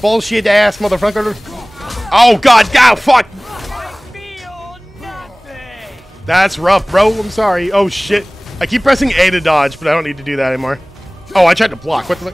bullshit ass motherfucker? Oh god, God, fuck. That's rough, bro. I'm sorry. Oh, shit. I keep pressing A to dodge, but I don't need to do that anymore. Oh, I tried to block. What the?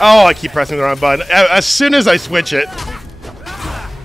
Oh, I keep pressing the wrong button. As soon as I switch it,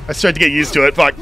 I start to get used to it. Fuck.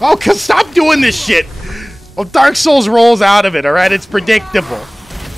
Oh, cause stop doing this shit. Well, Dark Souls rolls out of it, alright? It's predictable.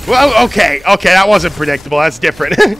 Well, okay, okay, that wasn't predictable. That's different.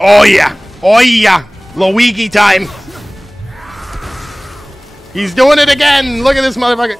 oh, yeah. Oh, yeah. Luigi time. He's doing it again. Look at this motherfucker.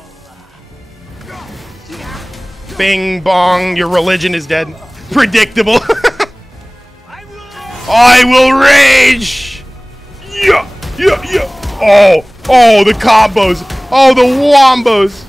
Bing bong, your religion is dead. Predictable. I will rage. Yeah, yeah, yeah. Oh, oh, the combos. Oh, the wombos.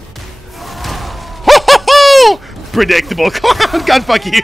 Ho, ho, ho! Predictable. God, fuck you.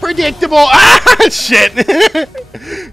Predictable. Ah, shit.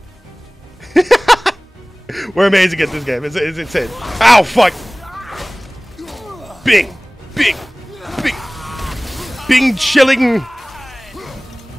We're amazing at this game. It's, it's insane. Ow, fuck. Bing, bing, bing, bing, chilling,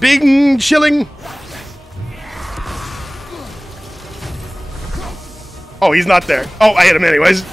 bing, chilling. Oh, he's not there. Oh, I hit him anyways.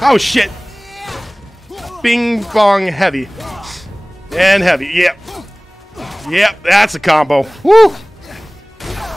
Oh, shit. Bing, bong, heavy. And heavy. Yep. Yep, that's a combo. Woo.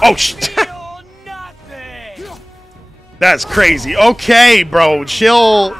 Oh, shit. That's crazy. Okay, bro. Chill.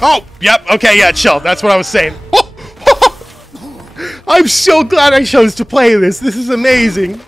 Oh, yep. Okay, yeah, chill. That's what I was saying. I'm so glad I chose to play this. This is amazing.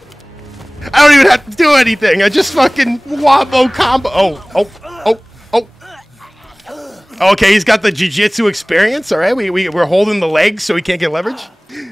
I don't even have to do anything. I just fucking wombo combo. Oh, oh, oh, oh. Okay, he's got the jiu-jitsu experience. All right, we, we, we're holding the legs so he can't get leverage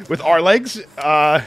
with our legs. Uh,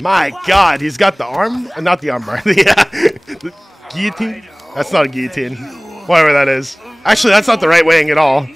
my God, he's got the arm, uh, not the armbar. yeah, the guillotine. That's not a guillotine. Whatever that is. Actually, that's not the right weighing at all.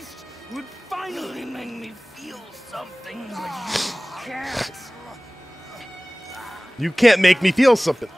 You can't make me feel something.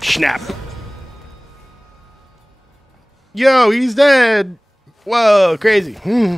Snap. Yo, he's dead. Whoa, crazy. Hmm.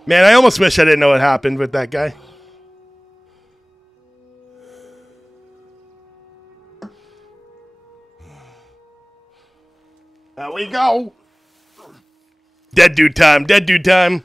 Man, I almost wish I didn't know what happened with that guy. There we go. Dead dude time. Dead dude time.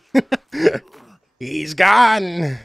He's gone.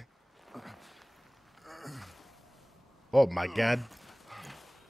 Oh my god.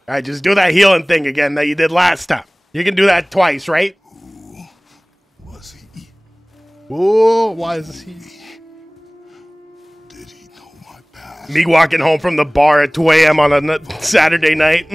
Alright, just do that healing thing again that you did last time. You can do that twice, right? Who Was he? Ooh, why is he? Did he know my past? Me walking home from the bar at 2 a.m. on a Saturday night.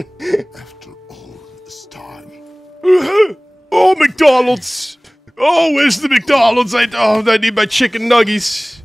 After all this time, oh, McDonald's. Oh, where's the McDonald's? I, oh, I need my chicken nuggies.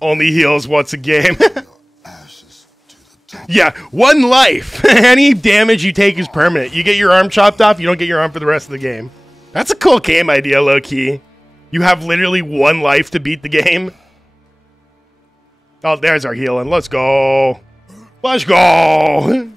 Only heals once a game. ashes to the top. Yeah, one life. Any damage you take is permanent. You get your arm chopped off, you don't get your arm for the rest of the game. That's a cool game idea, low key. You have literally one life to beat the game. Oh, there's our healing. Let's go. Let's go.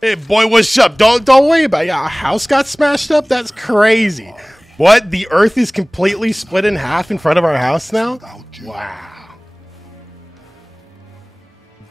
Hey, boy, what's up? Don't don't worry about it. Yeah, our house got smashed up. That's crazy. What? The Earth is completely split in half in front of our house now? Wow.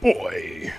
Boy.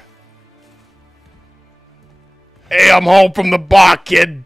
Hey, I'm home from the bar, kid.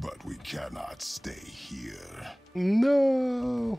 but we cannot stay here. No.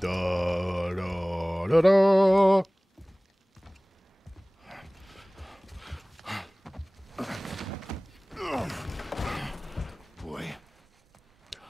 Da da da da. Boy,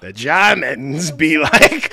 The Germans be like,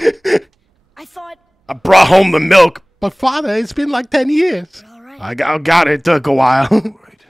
I thought, I brought home the milk. But father, it's been like 10 years. all right. I got, got it. It took a while. right.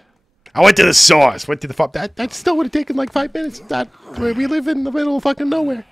I went to the source. Went to the farm. That, that still would have taken like five minutes. That we we live in the middle of fucking nowhere.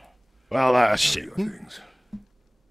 Well, uh, shit. Things.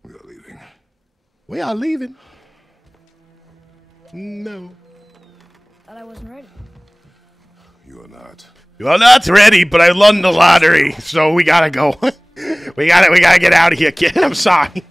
We are leaving. We are leaving. No. thought I wasn't ready. You are not. Well, not ready, but I won the lottery, so we gotta go. we gotta, we gotta get out of here, kid. I'm sorry.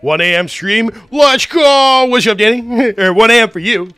1 a.m. stream. Let's go. What's up, Danny? or 1 a.m. for you.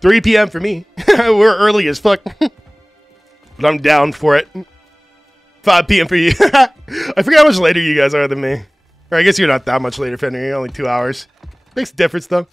3 p.m. for me. We're early as fuck. but I'm down for it. 5 p.m. for you. I forget how much later you guys are than me. Or I guess you're not that much later, Fender. You're only two hours. Makes a difference, though.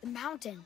The mountain.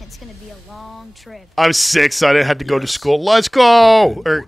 It's gonna be a long trip. I'm sick, so I didn't have to go to school. Let's go! Or,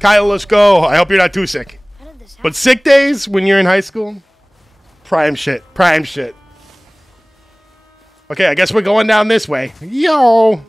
Kyle, let's go. I hope you're not too sick. How did this happen? But sick days when you're in high school, prime shit. Prime shit. Okay, I guess we're going down this way. Yo!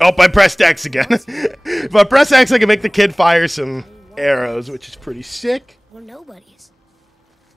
Oh, I pressed X again. if I press X, I can make the kid fire some arrows, which is pretty sick. We're nobodies.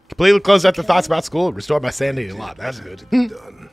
Completely close out the thoughts about school. Restore my sanity a lot. That's good. Done.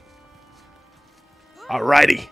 Alrighty.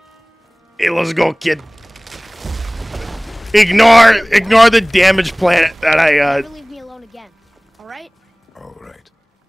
Hey, let's go, kid. Ignore, ignore the damage planet that I, uh...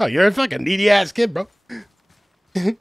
Oh, you're a fucking needy ass kid, bro. what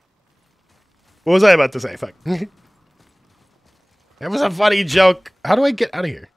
was I about to say? Fuck. that was a funny joke. How do I get out of here?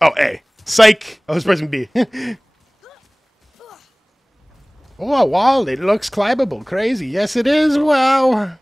Oh, A. Psych. Oh, I was pressing B. oh, wow. It looks climbable. Crazy. Yes, it is. Wow.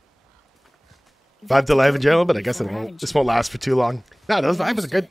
Five to life in general, but I guess it won't, this won't last for too long. No, those vibes are good.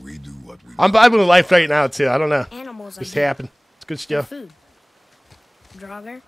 We do what we I'm vibing with life right now, too. I don't know. Animals Just are good happen. It's good stuff. food. Draugr,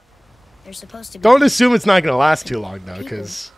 they're supposed to be. Don't assume it's not going to last too long, though, because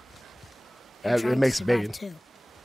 They're it makes it survive too.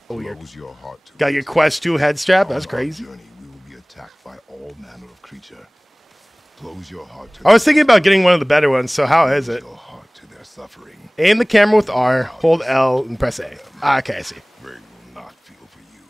Oh, you're your heart to got your Quest 2 head strap. That's crazy. Journey, we will be attacked by all manner of creature. Close your heart to I was thinking about getting one of the better ones, so how is it? your heart to their suffering. Aim the camera with R, hold L, and press A. Ah, okay, I see. They will not feel for you.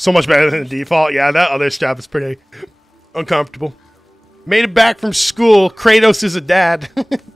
So much better than the default. Yeah, that other strap is pretty uncomfortable. Made it back from school. Kratos is a dad.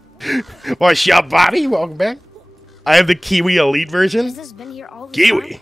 What's up, Bobby? Welcome back. I have the Kiwi Elite Has version. this been here all the Kiwi. time?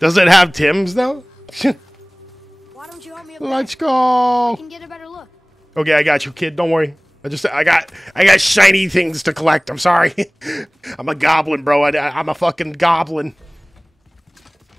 Does it have Tim's, though? Why don't you help me up? Let's I go. can get a better look. Okay, I got you, kid. Don't worry. I just, I got, I got shiny things to collect. I'm sorry. I'm a goblin, bro. I, am a fucking goblin.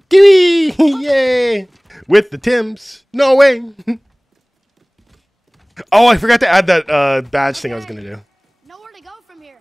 Gimme! Yay! With the Tims. No way. oh, I forgot to add that uh, badge thing I was gonna do. Nowhere to go from here,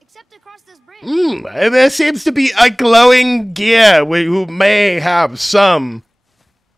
except across this bridge. Hmm, there seems to be a glowing gear wh- who may have some,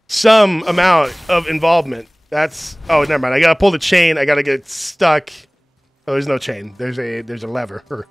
some amount of involvement. That's oh, never mind. I gotta pull the chain. I gotta get stuck. Oh, there's no chain. There's a there's a lever or,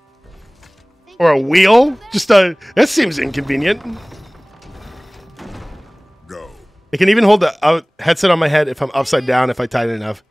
or a wheel. Just a that seems inconvenient. Go. It can even hold the out headset on my head if I'm upside down if I tight it enough.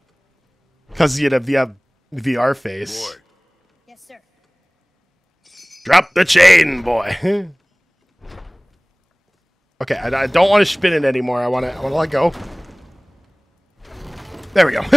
Cause you have the uh, VR face. Boy, Yes, sir. Drop the chain, boy. okay, I, I don't want to spin it anymore. I want to. I want to let go. There we go.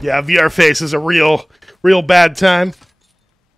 yeah, VR face is a real, real bad time.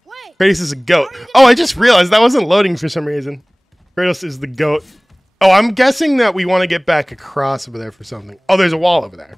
Wait. Kratos is a goat. Oh, I just realized that wasn't loading for some reason. Kratos is the goat. Oh, I'm guessing that we want to get back across over there for something. Oh, there's a wall over there.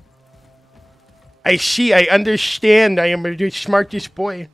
I see. I understand. I am the smartest boy.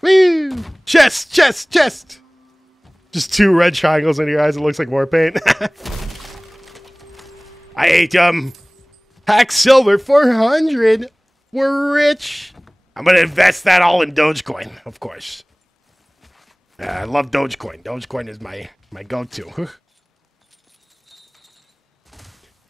Woo! Chest, chest, chest. Just two red triangles in your eyes. It looks like more paint. I ate um hack silver 400. We're rich. I'm gonna invest that all in Dogecoin, of course. Uh, I love Dogecoin. Dogecoin is my my go-to.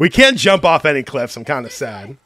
we can't jump off any cliffs. I'm kind of sad.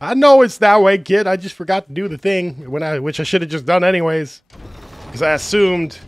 I know it's that way, kid. I just forgot to do the thing when I, which I should have just done anyways, because I assumed.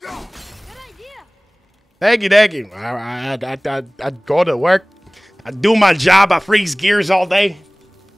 Good idea. Thank you, thank you. I, I, I, I, I'd go to work. I'd do my job. I freeze gears all day.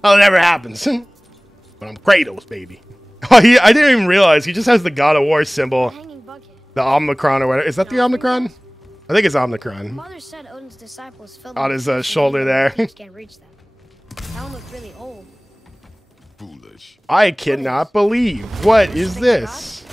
Oh, it never happens. but I'm Kratos, baby. Oh, he, I didn't even realize he just has the God of War symbol, the Omicron or whatever. Is that the Omicron? I think it's Omicron. Mother said Odin's disciples filled On his, uh, shoulder there. the kids can't reach them. That one looked really old. foolish. I cannot believe. What is this?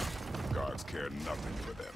Gods care nothing for them.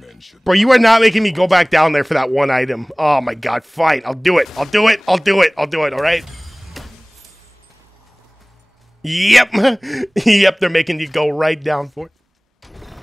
Men should. Bro, you are not making me go back down there for that one item. Oh my god, fine. I'll do it. I'll do it. I'll do it. I'll do it, alright? Yep. yep, they're making you go right down for it.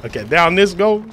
Okay, down this goes.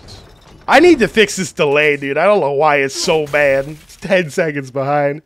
I need to fix this delay, dude. I don't know why it's so bad. It's 10 seconds behind.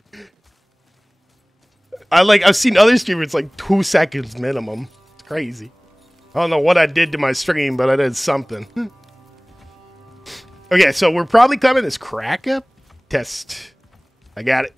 I like I've seen other streamers like two seconds minimum. It's crazy. I don't know what I did to my stream, but I did something. okay, so we're probably coming this crack up test. I got it.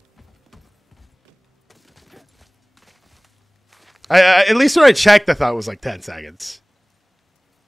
I, I, at least when I checked, I thought it was like 10 seconds.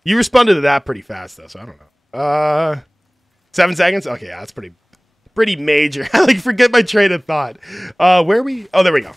You responded to that pretty fast, though, so I don't know. Uh, seven seconds? Okay, yeah, that's pretty, pretty major. I like forget my train of thought. Uh, where are we? Oh, there we go.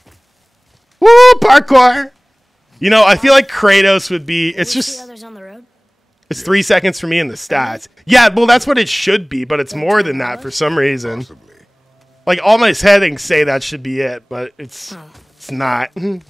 Woo, parkour! You know, I feel like Kratos would be. It's just others on the road. it's three seconds for me in the stats. Yeah, well, that's what it should be, but it's more than that for some reason. Possibly. Like all my settings say that should be it, but it's it's not. Man,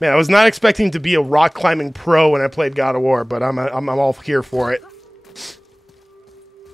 I was not expecting to be a rock climbing pro when I played God of War, but I'm I'm, I'm all here for it.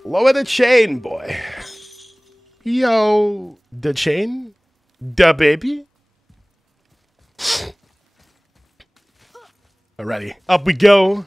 Lower the chain, boy. Yo, the chain, the baby. Alrighty, up we go.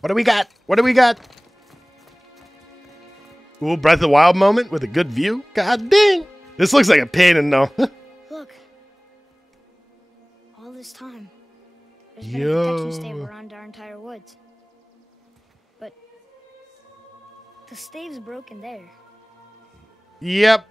What do we got? What do we got? Ooh, Breath of the Wild moment with a good view. God dang. This looks like a pain in the Look. All this time. There's been a Yo. protection stave around our entire woods. But the stave's broken there. Yep.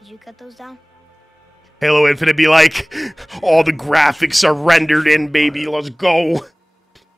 Did you cut those down? Halo Infinite be like, all the graphics are rendered in, baby. Let's go.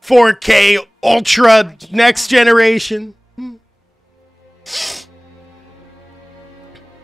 4K Ultra next generation. Hmm.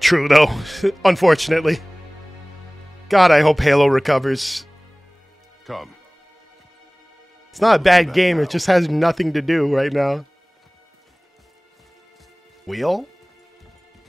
True though, unfortunately. God, I hope Halo recovers. Come. It's not a bad game, it just has nothing to do right now. Wheel?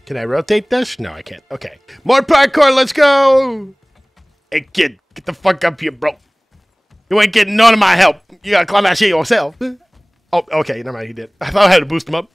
Can I rotate this? No, I can't. Okay. More parkour, let's go! Hey, kid, get the fuck up here, bro. You ain't getting none of my help. You gotta climb that shit yourself. Oh, okay, never mind, he did. I thought I had to boost him up.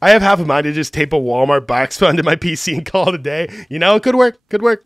I have half a mind to just tape a Walmart box onto my PC and call it a day. You know, it could work, could work.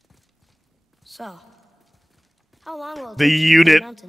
So, how long will it The take to reach unit.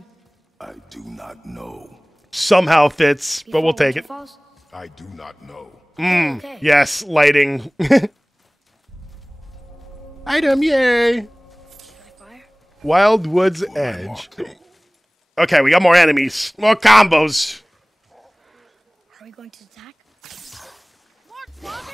I do not know. Somehow fits, but we'll take it. falls? I do not know. Okay. Yes, lighting. Item, yay! Fire? Wild Woods Edge. Okay, we got more enemies. More combos. Are we going to attack?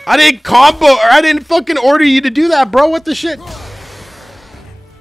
I didn't combo, or I didn't fucking order you to do that, bro. What the shit?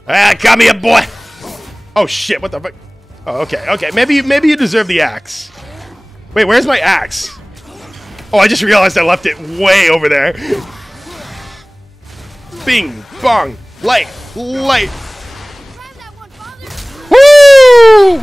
Ah, come here, boy. Oh shit! What the fuck? Oh, okay, okay. Maybe, maybe you deserve the axe. Wait, where's my axe? Oh, I just realized I left it way over there. Bing, bong, light, light. Woo!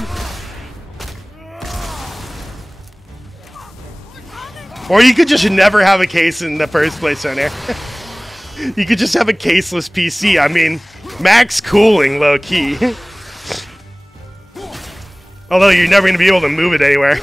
Or you could just never have a case in the first place on there. you could just have a caseless PC. I mean, max cooling, low key. Although you're never going to be able to move it anywhere.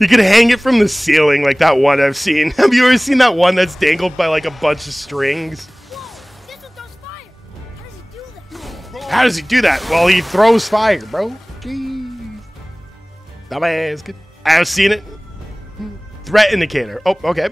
you could hang it from the ceiling like that one I've seen. Have you ever seen that one that's dangled by like a bunch of strings? How does he do that? Well, he throws fire, bro. Dumbass. Good. I've seen it. Threat indicator. Oh, okay.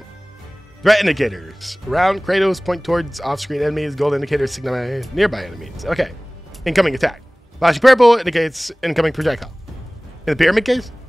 Threat indicators. Around Kratos point towards off-screen enemies. Gold indicator signify nearby enemies. Okay. Incoming attack. Flashing purple indicates incoming projectile. In the pyramid case?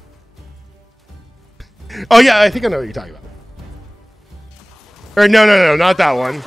Oh yeah, I think I know what you're talking about. Or no, no, no, not that one.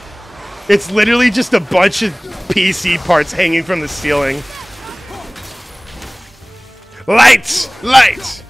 It's literally just a bunch of PC parts hanging from the ceiling. Lights! Lights!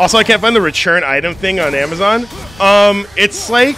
Also, I can't find the return item thing on Amazon. Um, it's like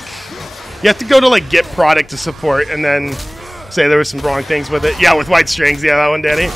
you have to go to like get product to support and then say there was some wrong things with it. Yeah, with white strings. Yeah, that one, Danny.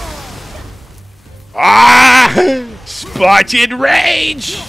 Ah! Spotted rage!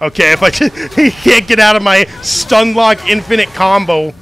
Okay, if I he can't get out of my stun lock infinite combo.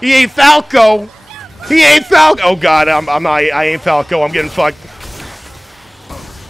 He ain't Falco. He ain't Falco. Oh god, I'm, I'm I ain't Falco. I'm getting fucked.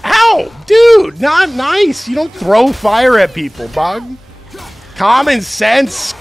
Ow, dude, not nice. You don't throw fire at people, bug. Common sense.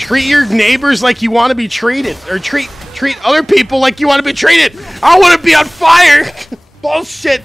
Treat your neighbors like you want to be treated, or treat treat other people like you want to be treated. I want to be on fire. Bullshit.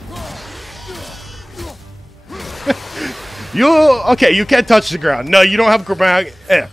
you okay? You can't touch the ground. No, you don't have ground. Eh.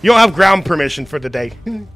You don't have ground permission for the day.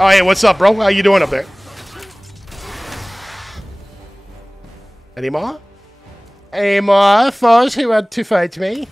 oh, hey, what's up, bro? How you doing up there? Any more? Any more foes who want to fight me?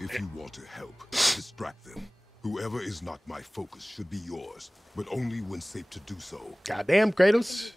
If you want to help, distract them. Whoever is not my focus should be yours, but only when safe to do so. Goddamn, Kratos.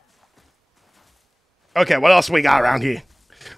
Okay, what else we got around here?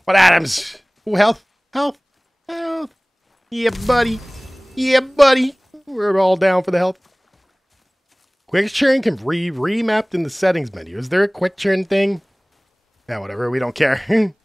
What items? Ooh, health, health, health. Yeah, buddy. Yeah, buddy. We're all down for the health. Quick turn can be remapped in the settings menu. Is there a quick turn thing? Yeah, whatever. We don't care.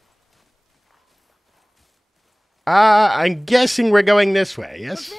uh, I'm guessing we're going this way. Yes.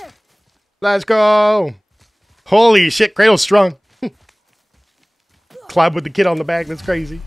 Let's go. Holy shit, Kratos strong. Club with the kid on the back. That's crazy.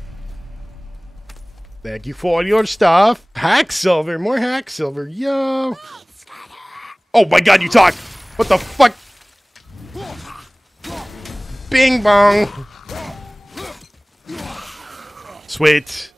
Thank you for all your stuff. Hack silver. More hack silver. Yo. Oh my god, you talk. What the fuck? Bing bong. Sweet.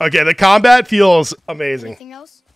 Okay, the combat feels amazing.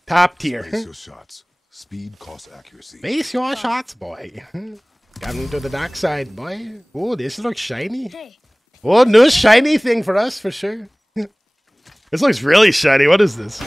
Anything else? Top tier. Place your shots. Speed costs accuracy. Base your shots, boy. Come to the dark side, boy. Oh, this looks shiny. Hey, Oh, new shiny thing for us, for sure. this looks really shiny. What is this?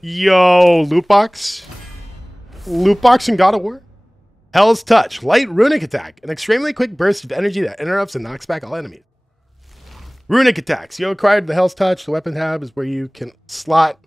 Yo, loot box. Loot box in God of War. Hel's Touch. Light runic attack. An extremely quick burst of energy that interrupts and knocks back all enemies. Runic attacks. You acquired the Hel's Touch. The weapon tab is where you can slot.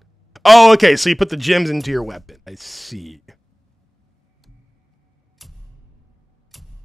Oh, okay. So you put the gems into your weapon. I see.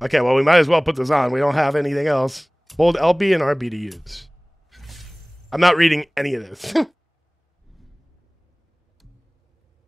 Okay, well, we might as well put this on. We don't have anything else. Hold LB and RB to use. I'm not reading any of this.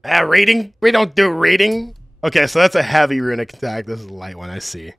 ah, reading? We don't do reading. Okay, so that's a heavy runic attack. This is a light one, I see.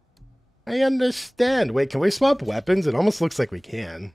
I understand. Wait, can we swap weapons? It almost looks like we can.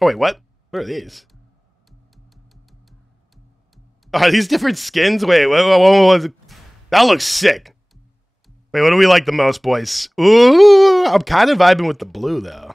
Oh, wait, what? What are these? Are these different skins? Wait, what, what, what was it? That looks sick. Wait, what do we like the most, boys? Ooh, I'm kind of vibing with the blue, though.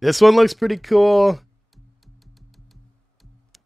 This one looks pretty cool.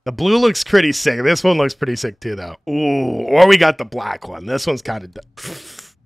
The blue looks pretty sick. This one looks pretty sick, too, though. Ooh, or we got the black one. This one's kind of...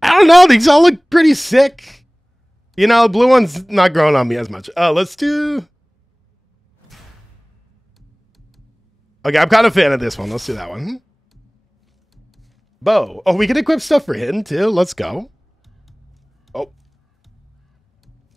I don't know. These all look pretty sick. You know, blue one's not growing on me as much. Uh, let's do... Okay, I'm kind of a fan of this one. Let's do that one. Hmm? Bow. Oh, we can equip stuff for him too. Let's go. Oh.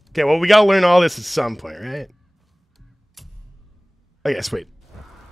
Okay, well, we gotta learn all this at some point, right? Okay, sweet.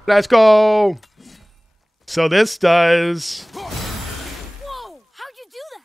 Let's go. So this does. whoa! How'd you do that?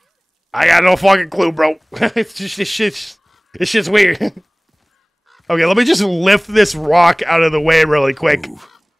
I got no fucking clue, bro. it's just this shit's this shit's weird. okay, let me just lift this rock out of the way really quick.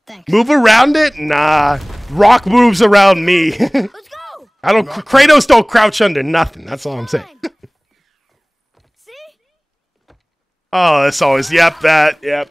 Thanks. Move around it? Nah. Rock moves around me. Let's go. I don't. Kratos don't crouch under nothing. That's all I'm saying. See? Oh, that's always. Yep, that. Yep.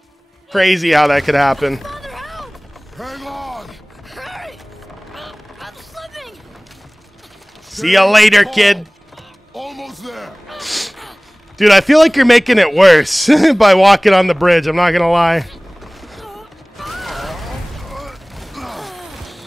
Crazy how that could happen. Father, help! Hang on! Hurry! I'm slipping. See you later, kid. Almost there! Dude, I feel like you're making it worse by walking on the bridge. I'm not gonna lie.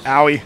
Owie.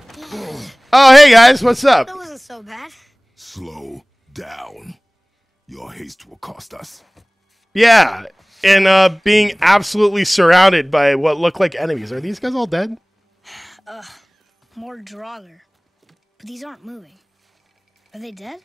Oh, hey guys, what's up? That wasn't so bad. Slow down. Your haste will cost us. Yeah, and uh, being absolutely surrounded by what look like enemies. Are these guys all dead? Uh, More Draugr. But these aren't moving. Are they dead?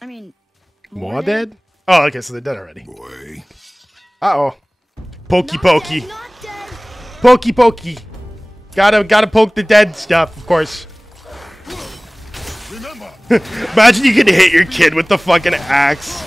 I mean, More dead? Oh, okay, so they're dead already. Boy. Uh oh. Pokey Not pokey. dead, not dead. Pokey pokey. Gotta gotta poke the dead stuff, of course. Imagine you could hit your kid with the fucking axe.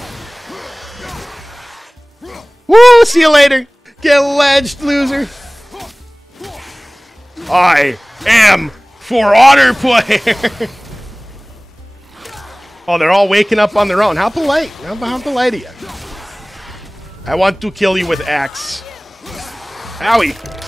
Woo! See you later. Get ledged, loser. I am for honor player. oh, they're all waking up on their own. How polite. How, how polite are you? I want to kill you with axe. Owie.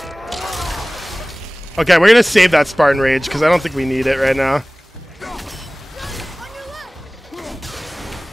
Okay, we're gonna save that Spartan Rage because I don't think we need it right now.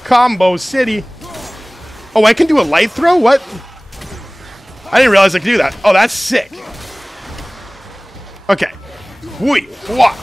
Combo City. Oh, I can do a light throw? What? I didn't realize I could do that. Oh, that's sick. Okay. Whee, wah,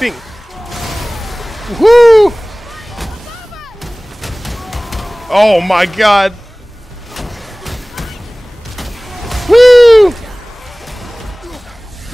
bing. Woo! Oh my god.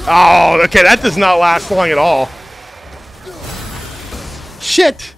Oh, okay, that does not last long at all. Shit.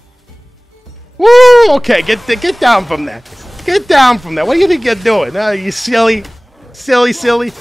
Woo! Okay, get get down from there. Get down from there. What do you think you're doing? Uh, you silly, silly, silly.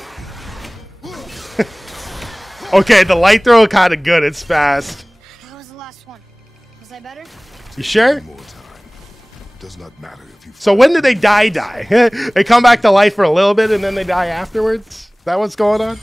okay, the light throw kind of good. It's fast. That was the last one. Was I better? You sure? More time. Does not matter if you. So when do they die? Die? they come back to life for a little bit and then they die afterwards. Is that what's going on?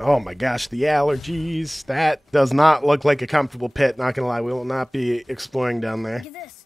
Oh my gosh, the allergies. That does not look like a comfortable pit. Not gonna lie, we will not be exploring down there. Look at this.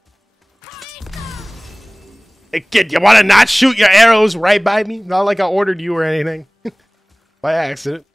Hey kid, you wanna not shoot your arrows right by me? Not like I ordered you or anything. by accident.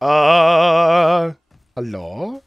Uh, hello?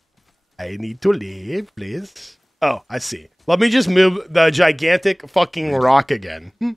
I need to leave, please. Oh, I see. Let me just move the gigantic fucking rock again. Hmm.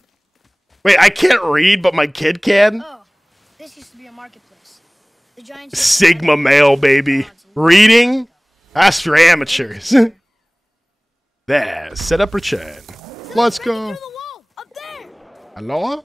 Wait, I can't read, but my kid can? Oh, this used to be a marketplace. The giant Sigma male, baby. Reading? That's for amateurs. there, set up return. Let's go. Hello?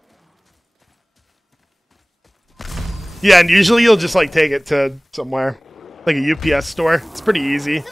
Yeah, and usually you'll just like take it to somewhere. Like a UPS store. It's pretty easy.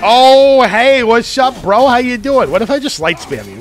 Oh, hey, what's up, bro? How you doing? What if I just light spam you?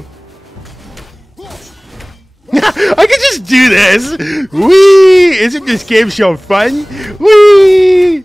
I could just do this. Wee! Isn't this game show fun? Wee!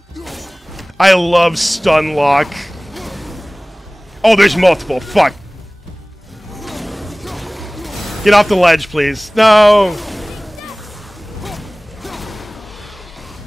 I love stun lock. Oh, there's multiple. Fuck. Get off the ledge, please. No.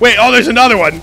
Wait, oh, there's another one.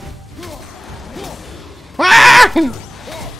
Ah!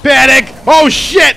Panic! Oh shit!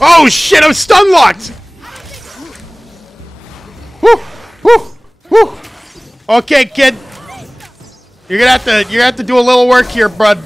Oh shit! I'm stun locked. Woo! Woo! Woo! Okay, kid. You're gonna have to. You're gonna have to do a little work here, bud.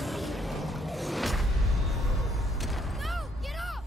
No, get up.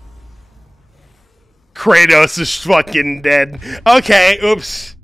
Kratos is fucking dead. Okay, oops.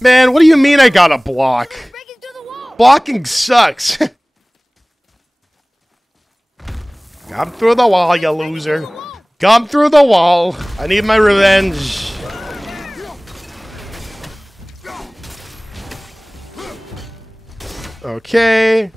Man, what do you mean I got a block? Breaking through the wall. Blocking sucks. Come through the wall, you loser. Come through the wall. I need my revenge. Okay.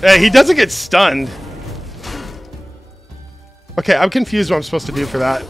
Hey, he doesn't get stunned. Okay, I'm confused what I'm supposed to do for that.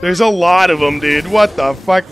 There's a lot of them, dude. What the fuck?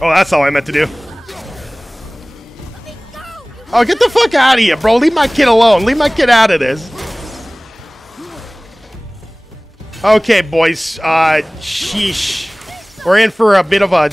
Oh, that's all I meant to do. Oh, get the fuck out of here, bro. Leave my kid alone. Leave my kid out of this. Okay, boys. Uh, sheesh. We're in for a bit of a...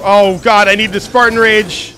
Oh, God. I need the Spartan Rage.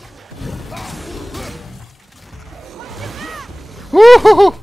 Woo!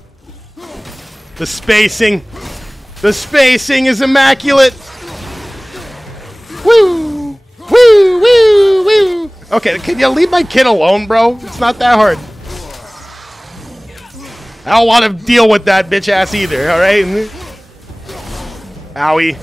The spacing. The spacing is immaculate. Woo! Woo! Woo! Woo! Okay, can you leave my kid alone, bro? It's not that hard. I don't want to deal with that bitch ass either, alright? Owie.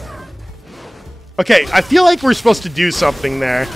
Okay, I feel like we're supposed to do something there.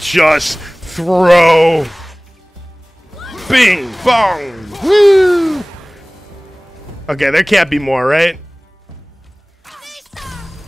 Just throw. Bing, bong, woo! Okay, there can't be more, right?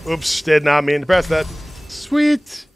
Oops, did not mean to press that. Sweet.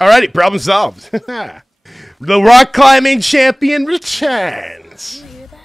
Alrighty, problem solved. the rock climbing champion returns. You hear that?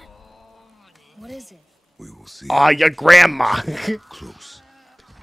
What is it? We will see. Aw, your grandma. Close.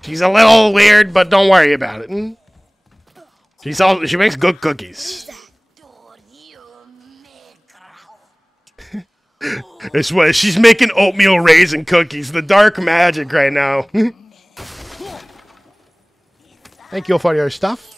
She's a little weird, but don't worry about it. hmm? She's all she makes good cookies. It's what she's making oatmeal raisin cookies. The dark magic right now. Thank you for your stuff.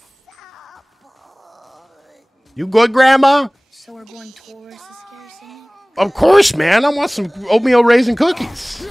You good, Grandma? So we're going towards the scary scene? Of course, man. I want some oatmeal raisin cookies.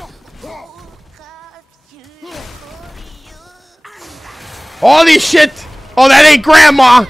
All this shit. Oh, that ain't Grandma.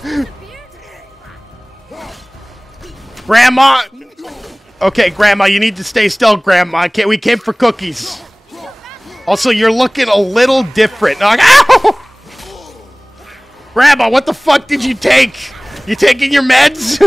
Grandma. Okay, Grandma, you need to stay still, Grandma. Can't we came for cookies? Also, you're looking a little different. Like, ow! Grandma, what the fuck did you take? You taking your meds?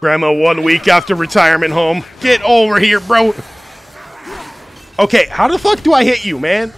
Grandma, one week after retirement home. Get over here, bro. Okay, how the fuck do I hit you, man?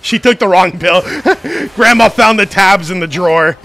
She took the wrong pill. Grandma found the tabs in the drawer.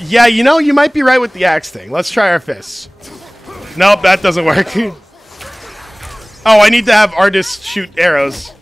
Yeah, you know, you might be right with the axe thing. Let's try our fists. Nope, that doesn't work. oh, I need to have Atreus shoot arrows.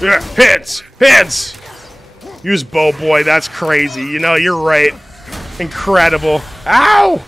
Yeah, hits! Hits! Use bow boy, that's crazy. You know, you're right. Incredible. Ow!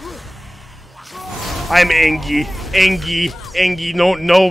I'm Angie. Angie. Angie. No, no,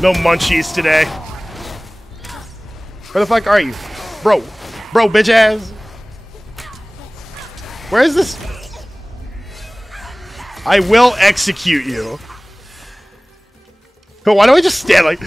no munchies today. Where the fuck are you? Bro. Bro, bitch ass. Where is this? I will execute you. Oh, why don't I just stand like...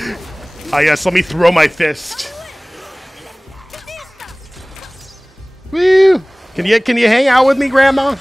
Ah, yes, let me throw my fist. Woo! Can you can you hang out with me, Grandma?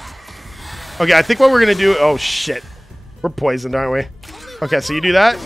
Okay, I think what we're gonna do. Oh shit, we're poisoned, aren't we? Okay, so you do that.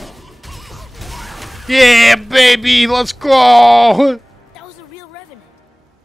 Yeah, baby, let's go. That was a real revenant.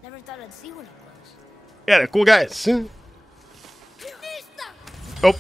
Never thought I'd see one up close. Yeah, they're cool guys. Oh,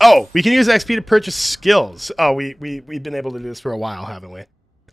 oh, we can use XP to purchase skills. Oh, we we we've been able to do this for a while, haven't we?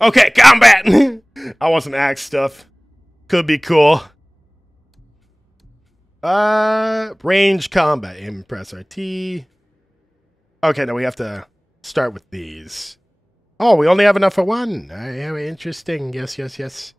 Okay, combat. I want some axe stuff. Could be cool. Uh, range combat. Aim, press RT. Okay, now we have to start with these. Oh, we only have enough for one. Uh, interesting. Yes, yes, yes.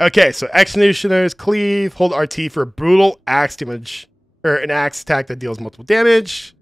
Okay, so executioners cleave. Hold RT for brutal axe damage, or an axe attack that deals multiple damage.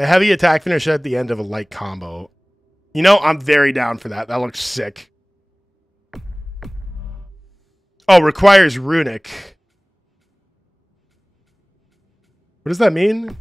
A heavy attack finish at the end of a light combo. You know, I'm very down for that. That looks sick. Oh, requires runic. What does that mean?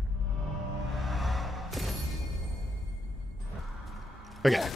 Okay.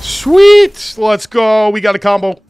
Sweet! Let's go. We got a combo.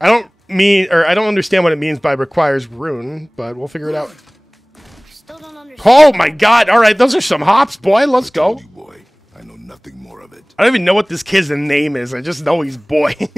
I don't mean, or I don't understand what it means by requires rune, but we'll figure it out. Still don't understand. Oh my god. All right, those are some hops, boy. Let's go. You boy, I know nothing more of it. I don't even know what this kid's name is. I just know he's boy.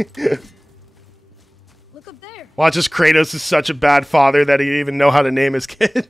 Look up there. Watch this Kratos is such a bad father that he didn't even know how to name his kid.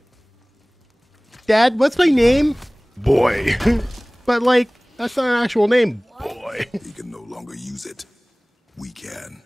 Dad, what's my name? Boy. but like, that's not an actual name. Boy. He can no longer use it. We can.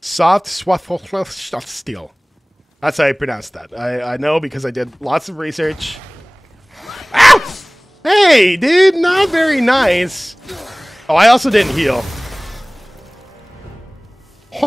Soft Swath Steel. That's how I pronounce that. I, I know because I did lots of research. Ow! Hey, dude, not very nice. Oh, I also didn't heal.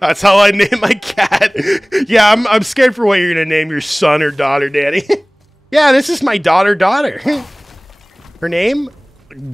That's how I name my cat. yeah, I'm, I'm scared for what you're going to name your son or daughter, Daddy. yeah, this is my daughter, daughter. Her name?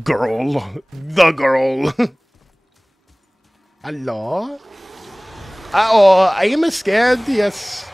Girl. The girl. Hello? Uh-oh, I am scared, yes.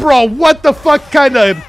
Bro, what the fuck kind of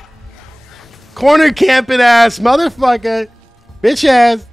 corner camping ass motherfucker? Bitch ass.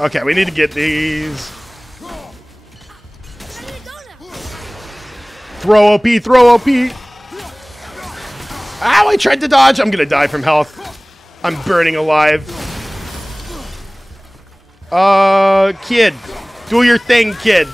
Okay, we need to get these. Throw OP, throw OP. Ow, I tried to dodge. I'm gonna die from health. I'm burning alive. Uh, kid. Do your thing, kid.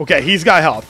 Okay, he's got health.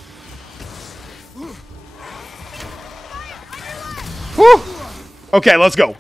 Whew. Okay, let's go.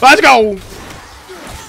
Let's go!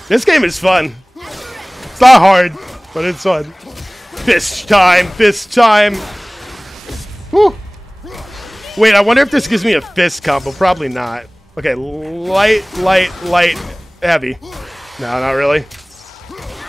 This game is fun. It's not hard, but it's fun. Fist time, fist time. Whew. Wait, I wonder if this gives me a fist combo. Probably not. Okay, light, light, light, heavy. No, not really.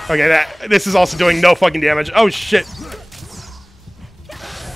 Okay, that this is also doing no fucking damage. Oh shit.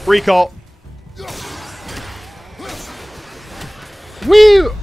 Recall. Woo!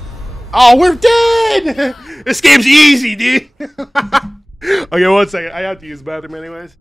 Oh, we're dead! This game's easy, dude. okay, one second. I have to use the bathroom anyways.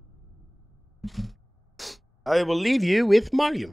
I will leave you with Mario.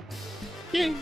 Yay.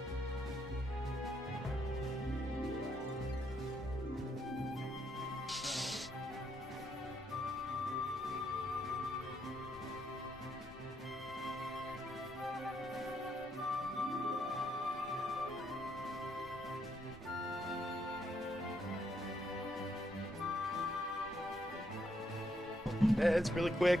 It's really quick.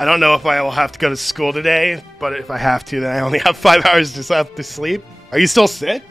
I don't know if I will have to go to school today, but if I have to, then I only have five hours to have to sleep. Are you still sick?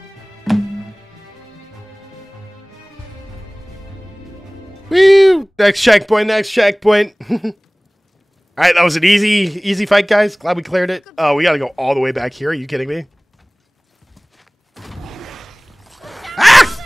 Woo! Next checkpoint, next checkpoint. All right, that was an easy, easy fight, guys. Glad we cleared it. Oh, we got to go all the way back here. Are you kidding me? Ah!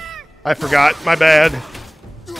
I forgot. My bad.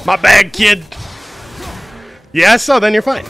My bad, kid. Yeah, so then you're fine.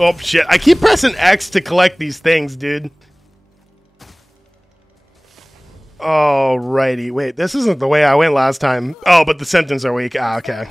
Oh, shit. I keep pressing X to collect these things, dude. Alrighty. Wait, this isn't the way I went last time. Oh, but the symptoms are weak. Ah, okay.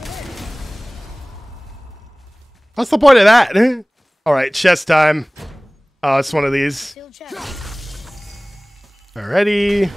What's the point of that? Alright, chest time. Oh, it's one of these. Still check. Alrighty.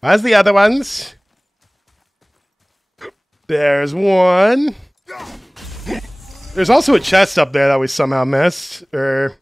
Where's the other ones? There's one. There's also a chest up there that we somehow missed. Or.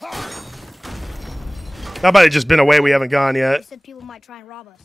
How about it just been away? We haven't gone They yet. said people might try and rob us.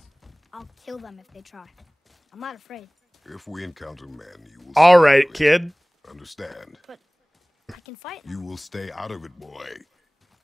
I'll kill them if they try. I'm not afraid, If we encounter men, you will. All see right, through it. kid. Understand? but I can fight. now. You will stay out of it, boy.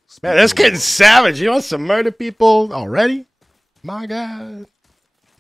Speak Man, this no kid's savage. He wants to murder people already? My God.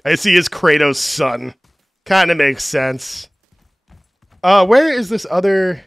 I see his Kratos' son. Kind of makes sense. Uh, where is this other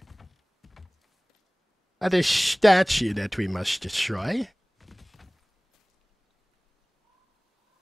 other statue that we must destroy? Is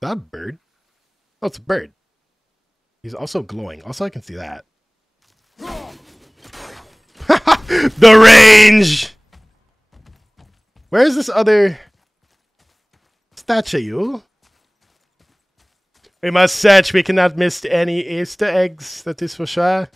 that a bird? Oh, it's a bird. He's also glowing. Also, I can see that. the range! Where is this other statue? We must search. We cannot miss any Easter eggs. That is for sure.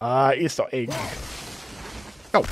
Uh, Easter egg. Oh.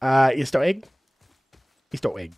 Uh, Easter egg. Easter egg.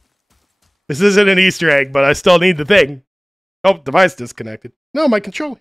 This isn't an Easter egg, but I still need the thing. Oh, device disconnected. No, my control.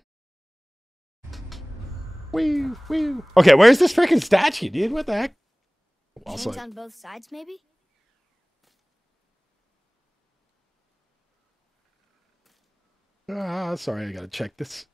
Wee, wee. Okay, where's this freaking statue, dude? What the heck? Also, Hands on both sides, maybe? Ah, sorry, I gotta check this.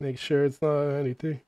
Make sure it's not anything.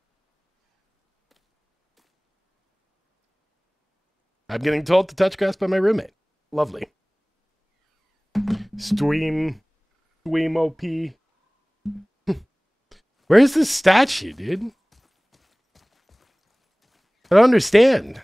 I'm getting told to touch grass by my roommate. Lovely. Stream. Stream OP. Where's this statue, dude? I don't understand.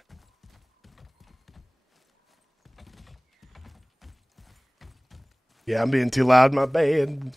Yeah, I'm being too loud, my bad.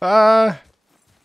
Uh,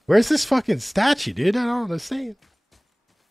where's this fucking statue, dude? I don't understand.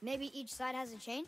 Maybe each side has a chain?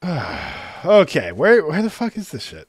Okay, where where the fuck is this shit?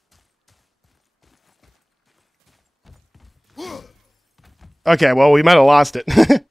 Okay, well, we might have lost it.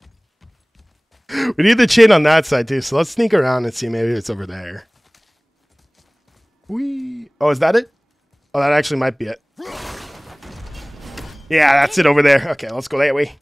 we need the chain on that side, too, so let's sneak around and see maybe it's over there. Wee. Oh, is that it? Oh, that actually might be it. Yeah, that's it over there. Okay, let's go that way.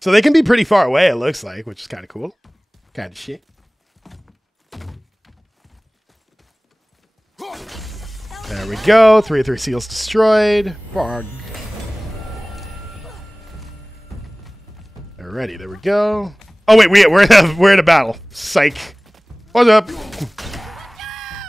So they can be pretty far away, it looks like, which is kind of cool. Kind of shit. There we go. Three three seals destroyed. Bog. Alrighty, there we go. Oh wait, we, we're in a, we're in a battle. Psych. What's up?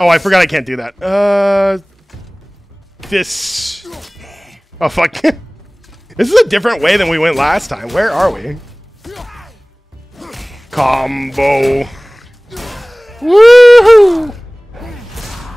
Oh, I forgot I can't do that. Uh, this. Oh fuck. this is a different way than we went last time. Where are we? Combo. Woohoo!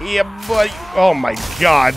Yeah, buddy. Oh my god.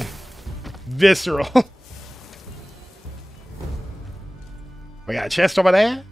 Visceral. we got a chest over there.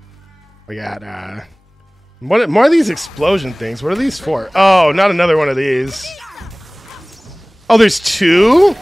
We got, uh... What, more of these explosion things. What are these for? Oh, not another one of these. Oh, there's two?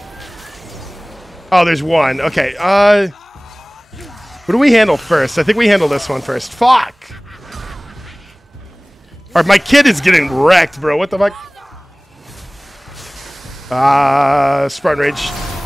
Oh, there's one. Okay, uh... What do we handle first? I think we handle this one first. Fuck! Or my kid is getting wrecked, bro. What the fuck? Uh, Spartan Rage.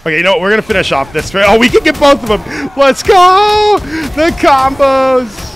Okay, you know what? We're gonna finish off this. Oh, we can get both of them. Let's go! The combos.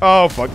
Oh fuck.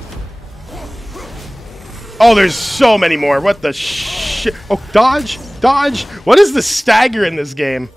Oh, there's so many more. What the shit? Oh, dodge, dodge. What is the stagger in this game?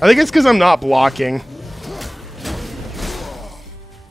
I think it's because I'm not blocking.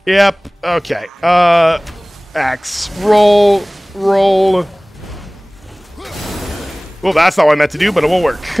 Yep. Okay. Uh, axe. Roll. Roll. Well, that's not what I meant to do, but it will work.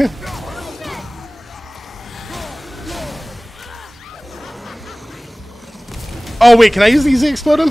oh, wait. Can I use these to explode him?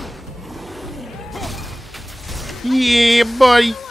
Yeah, buddy.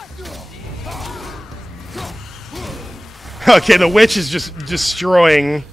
Okay, the witch is just destroying.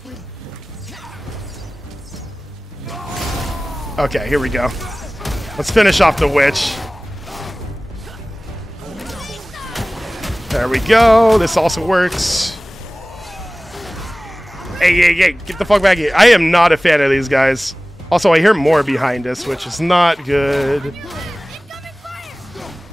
Okay, here we go. Let's finish off the witch. There we go. This also works. Hey, hey, hey, get the fuck back here. I am not a fan of these guys. Also, I hear more behind us, which is not good.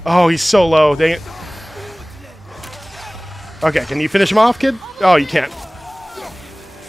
Oh, he's so low. Dang it. Okay, can you finish him off, kid? Oh, you can't.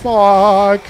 Fuck.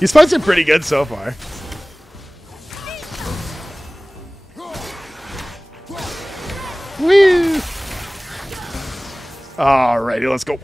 These fights are pretty good so far. Woo! Alrighty, let's go.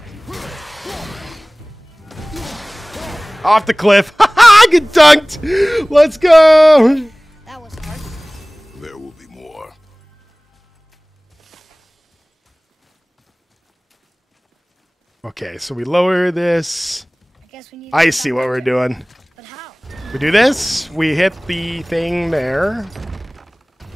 Off the cliff. Ha Get dunked! Let's go! That was hard. There will be more. Okay, so we lower this. I we I see what we're doing. We do this, we hit the thing there.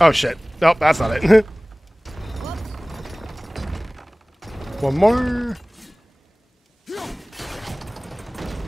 Oh shit. Nope, that's not it. One more.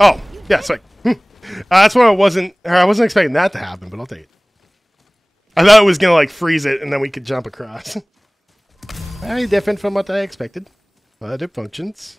Oh, yeah, sorry. uh, that's why I wasn't, I wasn't expecting that to happen, but I'll take it. I thought it was gonna like freeze it and then we could jump across. Very different from what I expected. But it functions.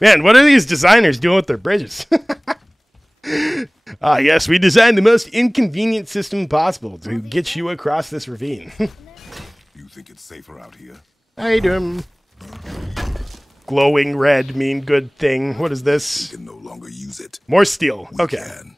Man, what are these designers doing with their bridges? Ah, yes, we designed the most inconvenient system possible to get you across this ravine. You think it's safer out here? You? Glowing red mean good thing. What is this? We Can no longer use it. More steel. We Okay. can.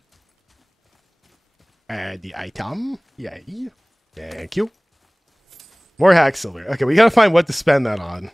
Uh, the item. Yay. Thank you. More Hacksilver. Okay, we gotta find what to spend that on.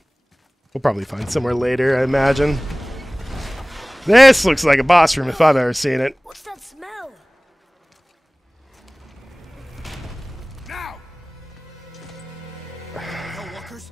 We'll probably find somewhere later, I imagine. This looks like a boss room if I've ever seen it. What's that smell? Now! Hellwalkers?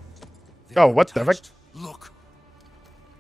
Oh, what the fuck? Look.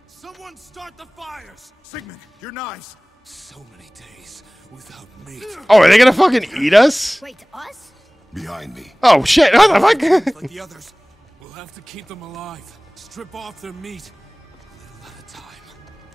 Someone start the fires! Sigmund, your knives. So many days without meat. Oh, are they gonna fucking eat us? Wait, us? Behind me. Oh shit, what the fuck? like the others. We'll have to keep them alive. Strip off their meat.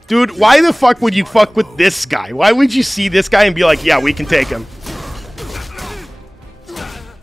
Dude, why the fuck would you fuck with this guy? Why would you see this guy and be like, yeah, we can take him?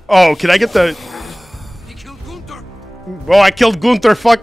Oh, can I get the... Oh, I killed Gunther, fuck.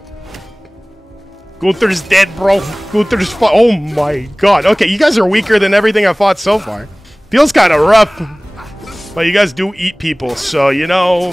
Gunther's dead, bro. Gunther's Oh my god. Okay, you guys are weaker than everything I fought so far. Feels kind of rough. But you guys do eat people, so, you know...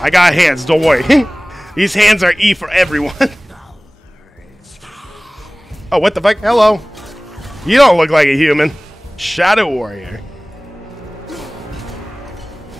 I got hands, don't worry. These hands are E for everyone. oh, what the fuck? Hello. You don't look like a human. Shadow Warrior.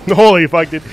Holy fuck, dude.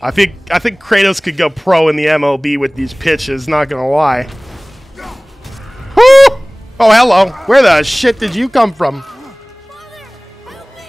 I think I think Kratos could go pro in the MLB with these pitches, not gonna lie. Woo! Oh, hello. Where the shit did you come from?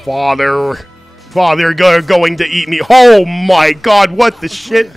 Father. Father, go going to eat me. Oh my god, what the shit?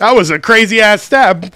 That was a crazy ass stab.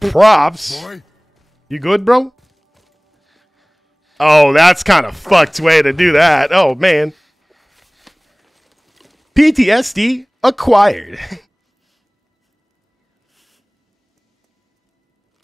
Props. Boy, You good, bro? Oh, that's kind of fucked way to do that. Oh, man. PTSD acquired.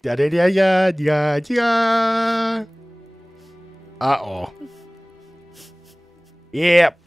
Da da da da da da. Uh oh. Yep.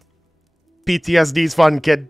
PTSD's fun, kid.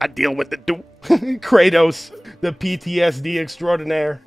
I deal with it, too. Kratos, the PTSD extraordinaire.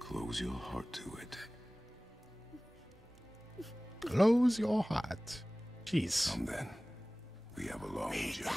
close your heart to it. Close your heart. Jeez. Come then. We have a long journey.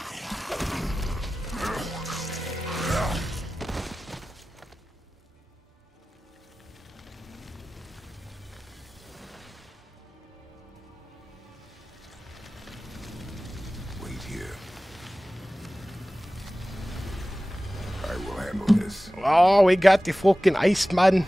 I will handle this. Oh, we got the fucking Iceman.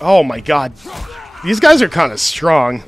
Oh my god. These guys are kind of strong.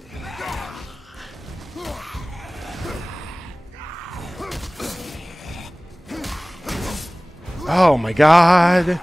Oh my god.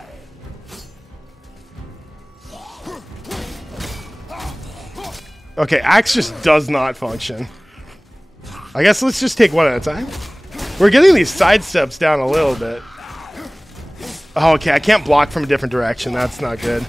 Okay, axe just does not function. I guess let's just take one at a time. We're getting these side steps down a little bit. Oh, okay, I can't block from a different direction. That's not good.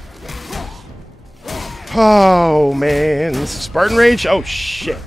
Oh, man. This is Spartan Rage? Oh, shit.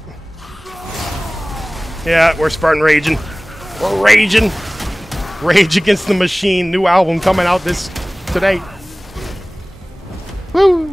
Yeah, we're Spartan Raging. We're raging. Rage Against the Machine. New album coming out this today. Woo!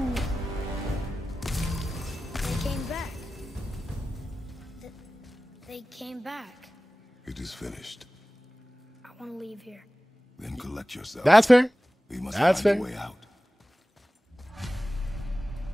Collect yourself. That's fair. we must that's find fair. a way out.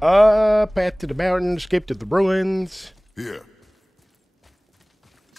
Uh, path to the mountains, escape to the ruins. Here.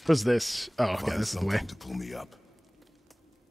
What's this? Oh, okay, Find this is the way. to pull me up.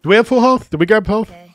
Do we have full health? Did we grab health? Okay.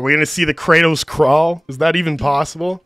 Are we gonna see the Kratos crawl? Is that even possible?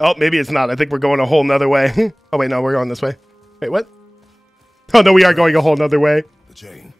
Oh, maybe it's not. I think we're going a whole nother way. oh wait, no, we're going this way. Wait, what? Oh no, we are going a whole nother way. The chain.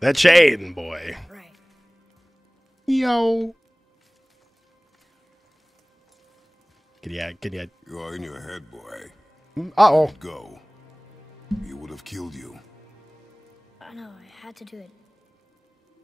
That chain, boy. Right. Yo. Can you, can you, You are in your head, boy. uh oh. Go. He would have killed you. I know. I had to do it.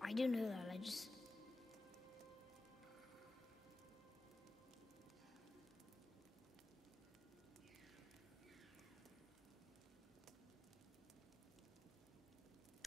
I do know that. I just.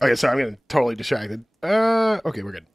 Okay, sorry, I'm getting totally distracted. Uh, okay, we're good.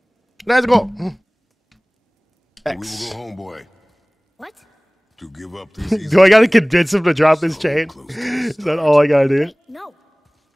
Let's go. We will go home, boy. What? To give up this. Do I gotta convince him to drop his chain? To Is that all I gotta do? Wait, no.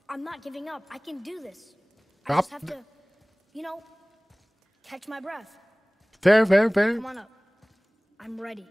I'm not giving up. I can do this. I just have to, you know, catch my breath. Fair, fair, fair. Come on up. I'm ready.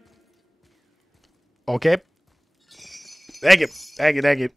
Okay. Thank you. Thank you, thank you.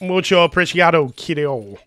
Mucho apreciado, kiddo.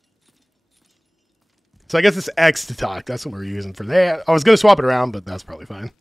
So I guess it's X to talk. That's what we're using for that. I was gonna swap it around, but that's probably fine.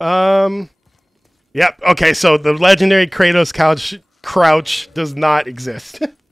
Um. Yep. Okay. So the legendary Kratos couch crouch does not exist.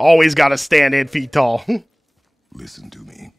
Always gotta stand eight feet tall. Listen to me.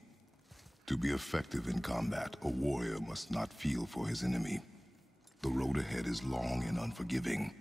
To be effective in combat, a warrior must not feel for his enemy. The road ahead is long and unforgiving.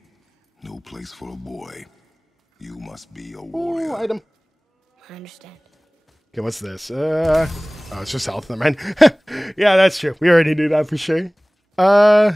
No place for a boy. You must be a warrior. Ooh, item. I understand. Okay, what's this? Uh, oh, it's just health. Never mind. yeah, that's true. We already knew that for sure. Uh,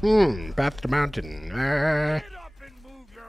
hmm, path to the mountain. Uh, Get up and move your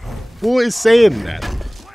ass. Who is saying that?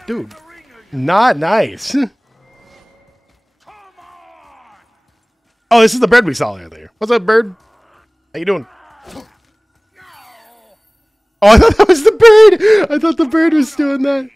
Dude, not nice. Oh, this is the bird we saw earlier. What's up, bird? How you doing? Oh, I thought that was the bird. I thought the bird was doing that.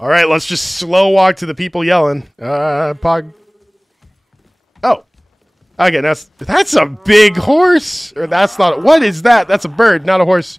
All right, let's just slow walk to the people yelling. Uh, pog. Oh, okay. That's that's a big horse, or that's not. What is that? That's a bird, not a horse.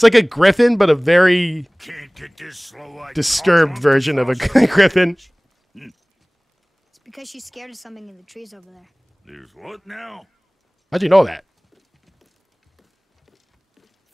It's like a griffin, but a very Can't get this slow. Disturbed version of a griffin. It's because she's scared of something in the trees over there. There's what now? How'd you know that?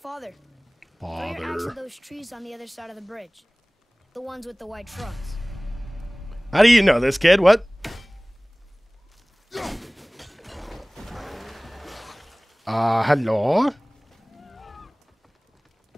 Father, throw your axe at those trees on the other side of the bridge. The ones with the white trunks. How do you know this kid? What? Uh, hello?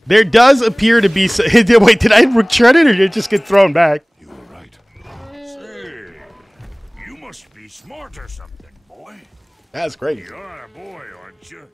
There does appear to be. s wait, did I retread it or did it just get thrown back? You were right. Say, you must be smart or something, boy. That's great. You're a boy, aren't you?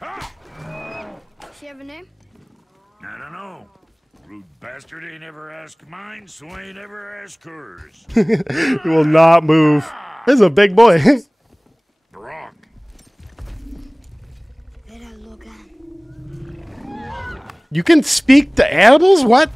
Ha! She have a name? I don't know. Rude bastard ain't ever asked mine, so ain't ever asked hers. He will not move. This is a big boy. Brok. You can speak to animals? What?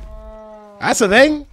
That's a thing?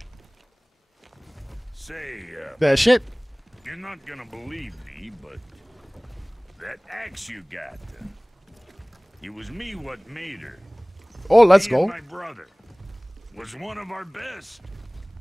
Say, uh, That shit. you're not gonna believe me, but that axe you got, uh, it was me what made her. Oh, let's Me go. My brother was one of our best.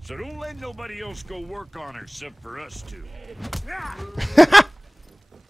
So don't let nobody else go work on her except for us two.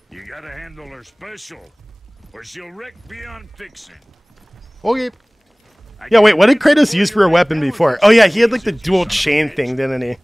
you gotta handle her special, or she'll wreck beyond fixing. Okay. I Yeah, wait, what did Kratos use for a weapon before? Oh, yeah, he had like the dual son of a chain thing, didn't he?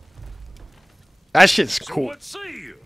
That shit's cool. what say you?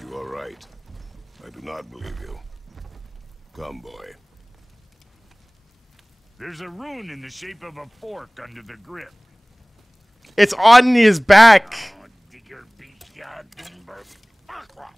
You are right. I do not believe you. Come, boy. there's a rune in the shape of a fork under the grip. It's on his back. Oh, digger beast, ya dimber fuckwa.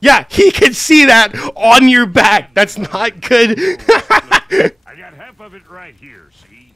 Yeah, he can see that on your back. That's not good. Oh, I got half of it right here, see?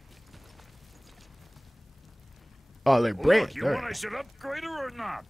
oh, they're Well, brave. look, you want I should upgrade her or not?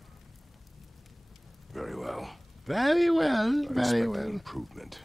Very well. Very well, I very expect an well. improvement.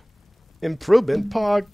Improvement, hmm. Pog.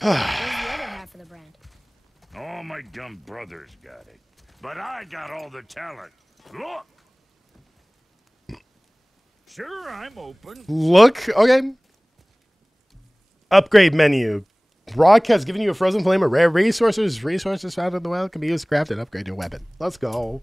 Where's the other half of the brand? All my dumb brothers got it. But I got all the talent. Look! Sure, I'm open. Look, okay. Upgrade menu. Brok has given you a frozen flame of rare resources. Resources found in the wild can be used to craft and upgrade your weapon. Let's go.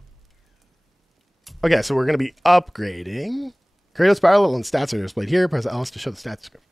Okay, so we're going to be upgrading. Kratos power level and stats are displayed here. Press L to show the stats description.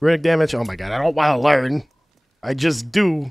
Runic damage. Oh my god, I don't want to learn. I just do.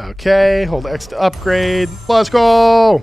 Okay, hold X to upgrade. Let's go.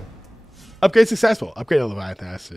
Upgrade successful. Upgrade of Leviathan Axe.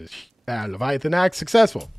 Uh, Leviathan Axe successful.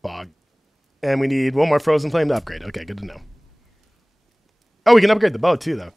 Fog. And we need one more Frozen Flame to upgrade. Okay, good to know. Oh, we can upgrade the bow too, though.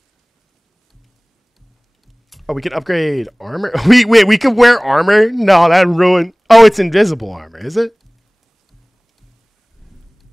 Oh, we can upgrade armor. Wait, wait, we can wear armor? No, that ruined. Oh, it's invisible armor, is it?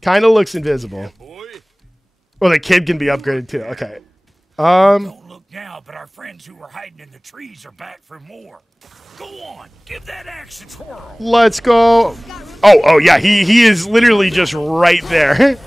Kind of looks invisible. Well, the kid can be upgraded too. Okay. Um. don't look now, but our friends who were hiding in the trees are back for more. Go on, give that axe a twirl. Let's go. Oh, oh yeah, he he is literally just right there.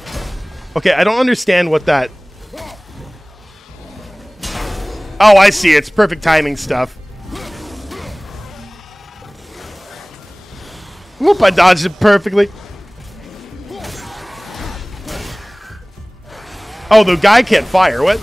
okay, I don't understand what that. Oh, I see. It's perfect timing stuff. Whoop! I dodged it perfectly. Oh, the guy can't fire. What?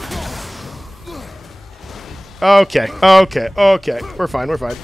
Okay, okay, okay. We're fine, we're fine.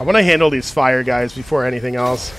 I want to handle these fire guys before anything else.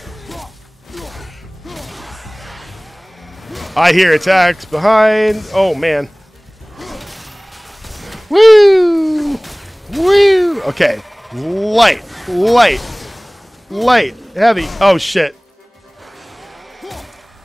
I hear attacks behind. Oh, man. Woo! Woo! Okay. Light, light, light, heavy. Oh, shit.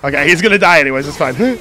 Okay, he's gonna die anyways. It's fine.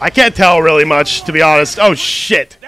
I can't tell really much, to be honest. Oh, shit.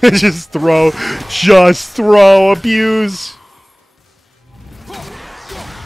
Just throw, just throw, abuse.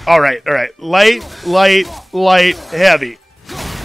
All right, all right. Light, light, light, heavy.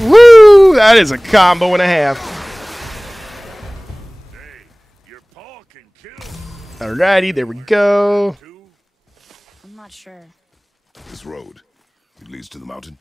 Woo! That is a combo and a half. Alrighty, there we go. I'm not sure. This road. It leads to the mountain.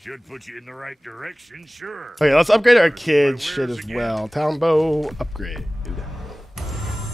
Should put you in the right direction, sure. Okay, let's upgrade our My kid shit as again. well. Talon Bow upgrade.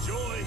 Joy.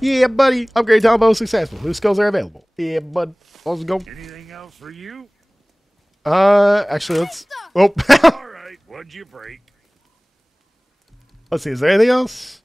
Yeah, buddy. Upgrade Talon Bow successful. New skills are available. Yeah, bud. Let's go. Anything else for you? Uh, actually, let's. Oh, All right, what'd you break? let's see. Is there anything else?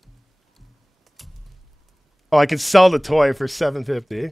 Oh, I can sell the toy for seven fifty.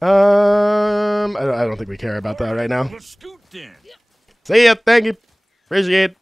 Um, I don't, I don't think we care about that right now. Let's scoot then. See ya. Thank you. Appreciate. it.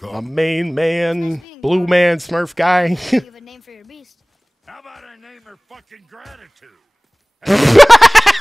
My Come. main man, blue man, Smurf guy. Think of a name for your beast. How about I name her fucking gratitude?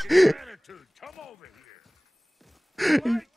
Gratitude, come over here. Like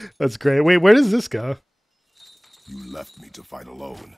it. That's great. Wait, where does this go? You left me to fight alone.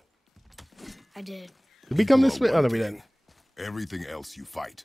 I did. Did we come this way? Oh, no, we didn't. Everything else you fight.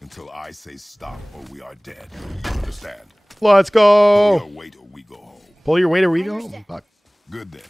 Until I say stop or we are dead. You Understand? Let's We go. are wait or we go home. Pull your weight or we I go. understand. Fuck. Good then.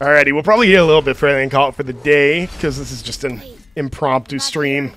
Alrighty, we'll probably get a little bit further and call it for the day because this is just an Hey, impromptu stream.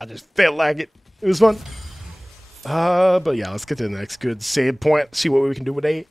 I just felt like it. It was fun. Uh, but yeah, let's get to the next good save point. See what we can do with eight.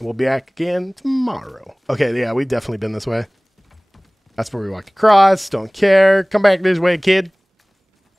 We'll be back again tomorrow. Okay, yeah, we've definitely been this way. That's where we walked across. Don't care. Come back this way, kid.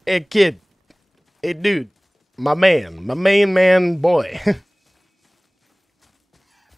Hey, kid. Hey, dude. My man. My main man boy.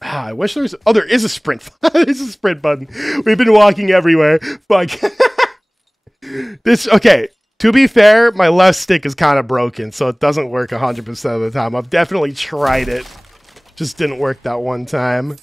ah, I wish there was. Oh, there is a sprint. There's a sprint button. We've been walking everywhere. Fuck. this okay to be fair my left stick is kind of broken so it doesn't work 100% of the time i've definitely tried it just didn't work that one time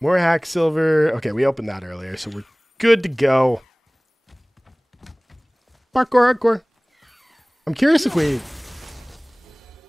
more Hacksilver okay we opened that earlier so we're good to go parkour hardcore i'm curious if we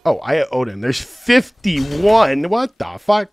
oh i odin there's 51 what the fuck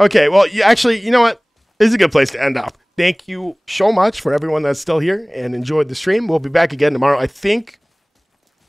Okay, well, you actually, you know what? This is a good place to end up. Thank you so much for everyone that's still here and enjoyed the stream. We'll be back again tomorrow. I think,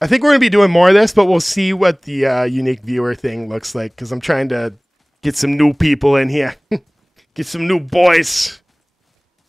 I think we're gonna be doing more of this, but we'll see what the uh, unique viewer thing looks like because I'm trying to get some new people in here, get some new boys.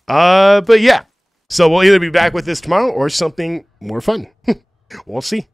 Uh, but yeah, so we'll either be back with this tomorrow or something more fun. we'll see.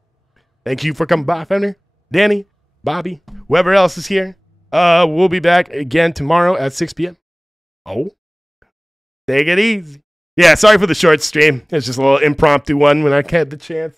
Thank you for coming by, Fender, Danny, Bobby, whoever else is here. Uh, we'll be back again tomorrow at 6 p.m. Oh, take it easy. Yeah, sorry for the short stream. It's just a little impromptu one when I had the chance.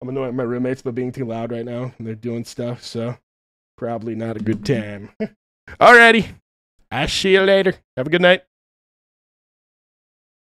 I'm annoyed at my roommates by being too loud right now. And they're doing stuff, so probably not a good time. Alrighty. I'll see you later. Have a good night.